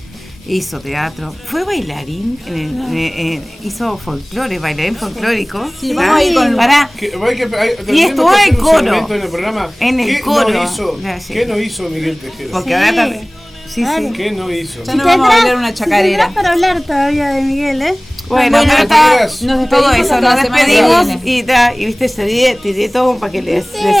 hizo teatro, fue bailarín, en el- en el- en- hizo folclore, bailarín folclórico. Sí, vamos a ir con- Pará, Que- hay que- hay- Y estuvo en coro. En el programa. En el ¿Qué coro. No hizo, sí. ¿Qué no hizo Miguel Tejera? porque ahora también. Sí, sí. ¿Qué no hizo? Ya no vamos a bailar una chacarera. tendrás para hablar todavía de Miguel, ¿eh? Bueno, Bueno, pero está- nos todo despedimos eso, nos despedimos y, ta, y viste, se tiré, todo para que les, les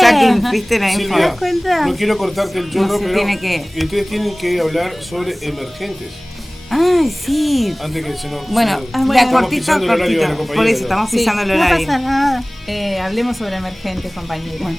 saquen, viste, la info. Silvia, no quiero cortarte el chorro, No pero tiene que- ustedes tienen que hablar sobre emergentes. Ay, sí. Antes que se nos. Bueno, se nos- ah, bueno, cortito, el cortito. Por eso estamos Sí, pisando el No horario. pasa nada. Eh, hablemos sobre emergentes, compañeros. Bueno,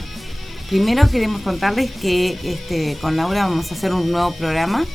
primero queremos contarles que este, con Laura vamos a hacer un nuevo programa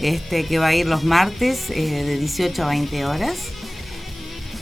este, que va a ir los martes eh, de 18 a 20 horas.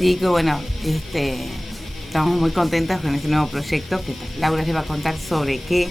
Y que bueno, este, estamos muy contentas con este nuevo proyecto que Laura les va a contar sobre qué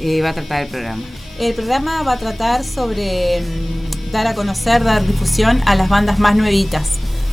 eh, va a tratar el programa. El programa va a tratar sobre mm, dar a conocer, dar difusión a las bandas más nuevitas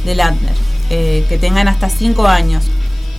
de Landner, eh, que tengan hasta 5 años.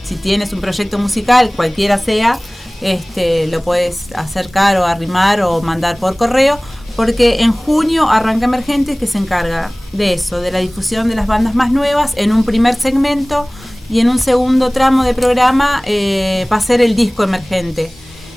Si tienes un proyecto musical, cualquiera sea, este, lo puedes acercar o arrimar o mandar por correo, porque en junio arranca Emergentes que se encarga de eso, de la difusión de las bandas más nuevas en un primer segmento y en un segundo tramo de programa eh, va a ser el disco emergente.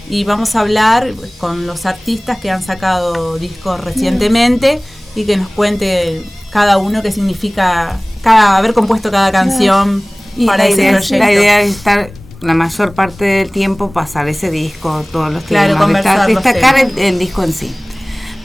Y vamos a hablar con los artistas que han sacado discos recientemente y que nos cuente cada uno qué significa cada haber compuesto cada canción Y para ese idea, proyecto. la idea es estar la mayor parte del tiempo pasar ese disco, todos los Claro, temas, destacar el, disco en sí.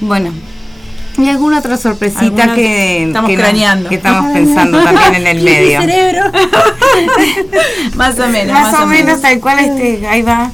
Bueno, ¿y alguna otra sorpresita Alguna- que estamos que no- craneando. que estamos pensando también en el medio? cerebro. más o menos, Más, o menos, tal cual este, ahí va.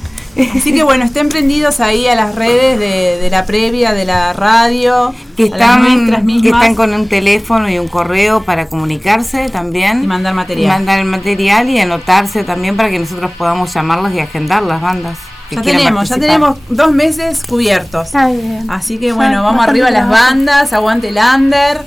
Así que bueno, estén prendidos ahí a las redes de, de la previa, de la radio, que a las están, que están con un teléfono y un correo para comunicarse también. Y mandar material. Y mandar el material y anotarse también para que nosotros podamos llamarlas y agendar las bandas. Ya tenemos, ya tenemos dos meses cubiertos. Está bien. Así que Ya, bueno, vamos arriba las trabajo. bandas, aguante el under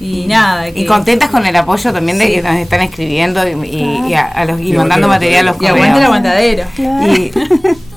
y nada. Y contentas con el apoyo también de Sí. que nos están escribiendo y, y- y a, a los, y Y mandando material a los Y aguante el correos. aguantadero. Y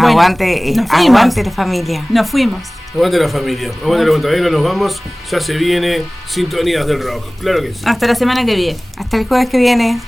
Bueno, aguante, eh, nos fuimos. aguante la familia. Nos fuimos. Aguante la familia, aguante la aguantadero, nos vamos. Ya se viene Sintonías del Rock. Claro que sí. Hasta la semana que viene. Hasta el jueves que viene.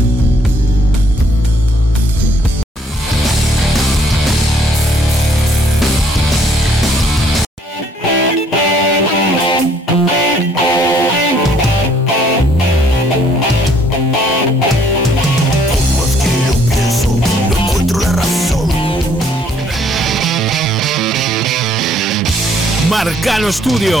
Marcano Studio.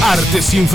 Arte sin.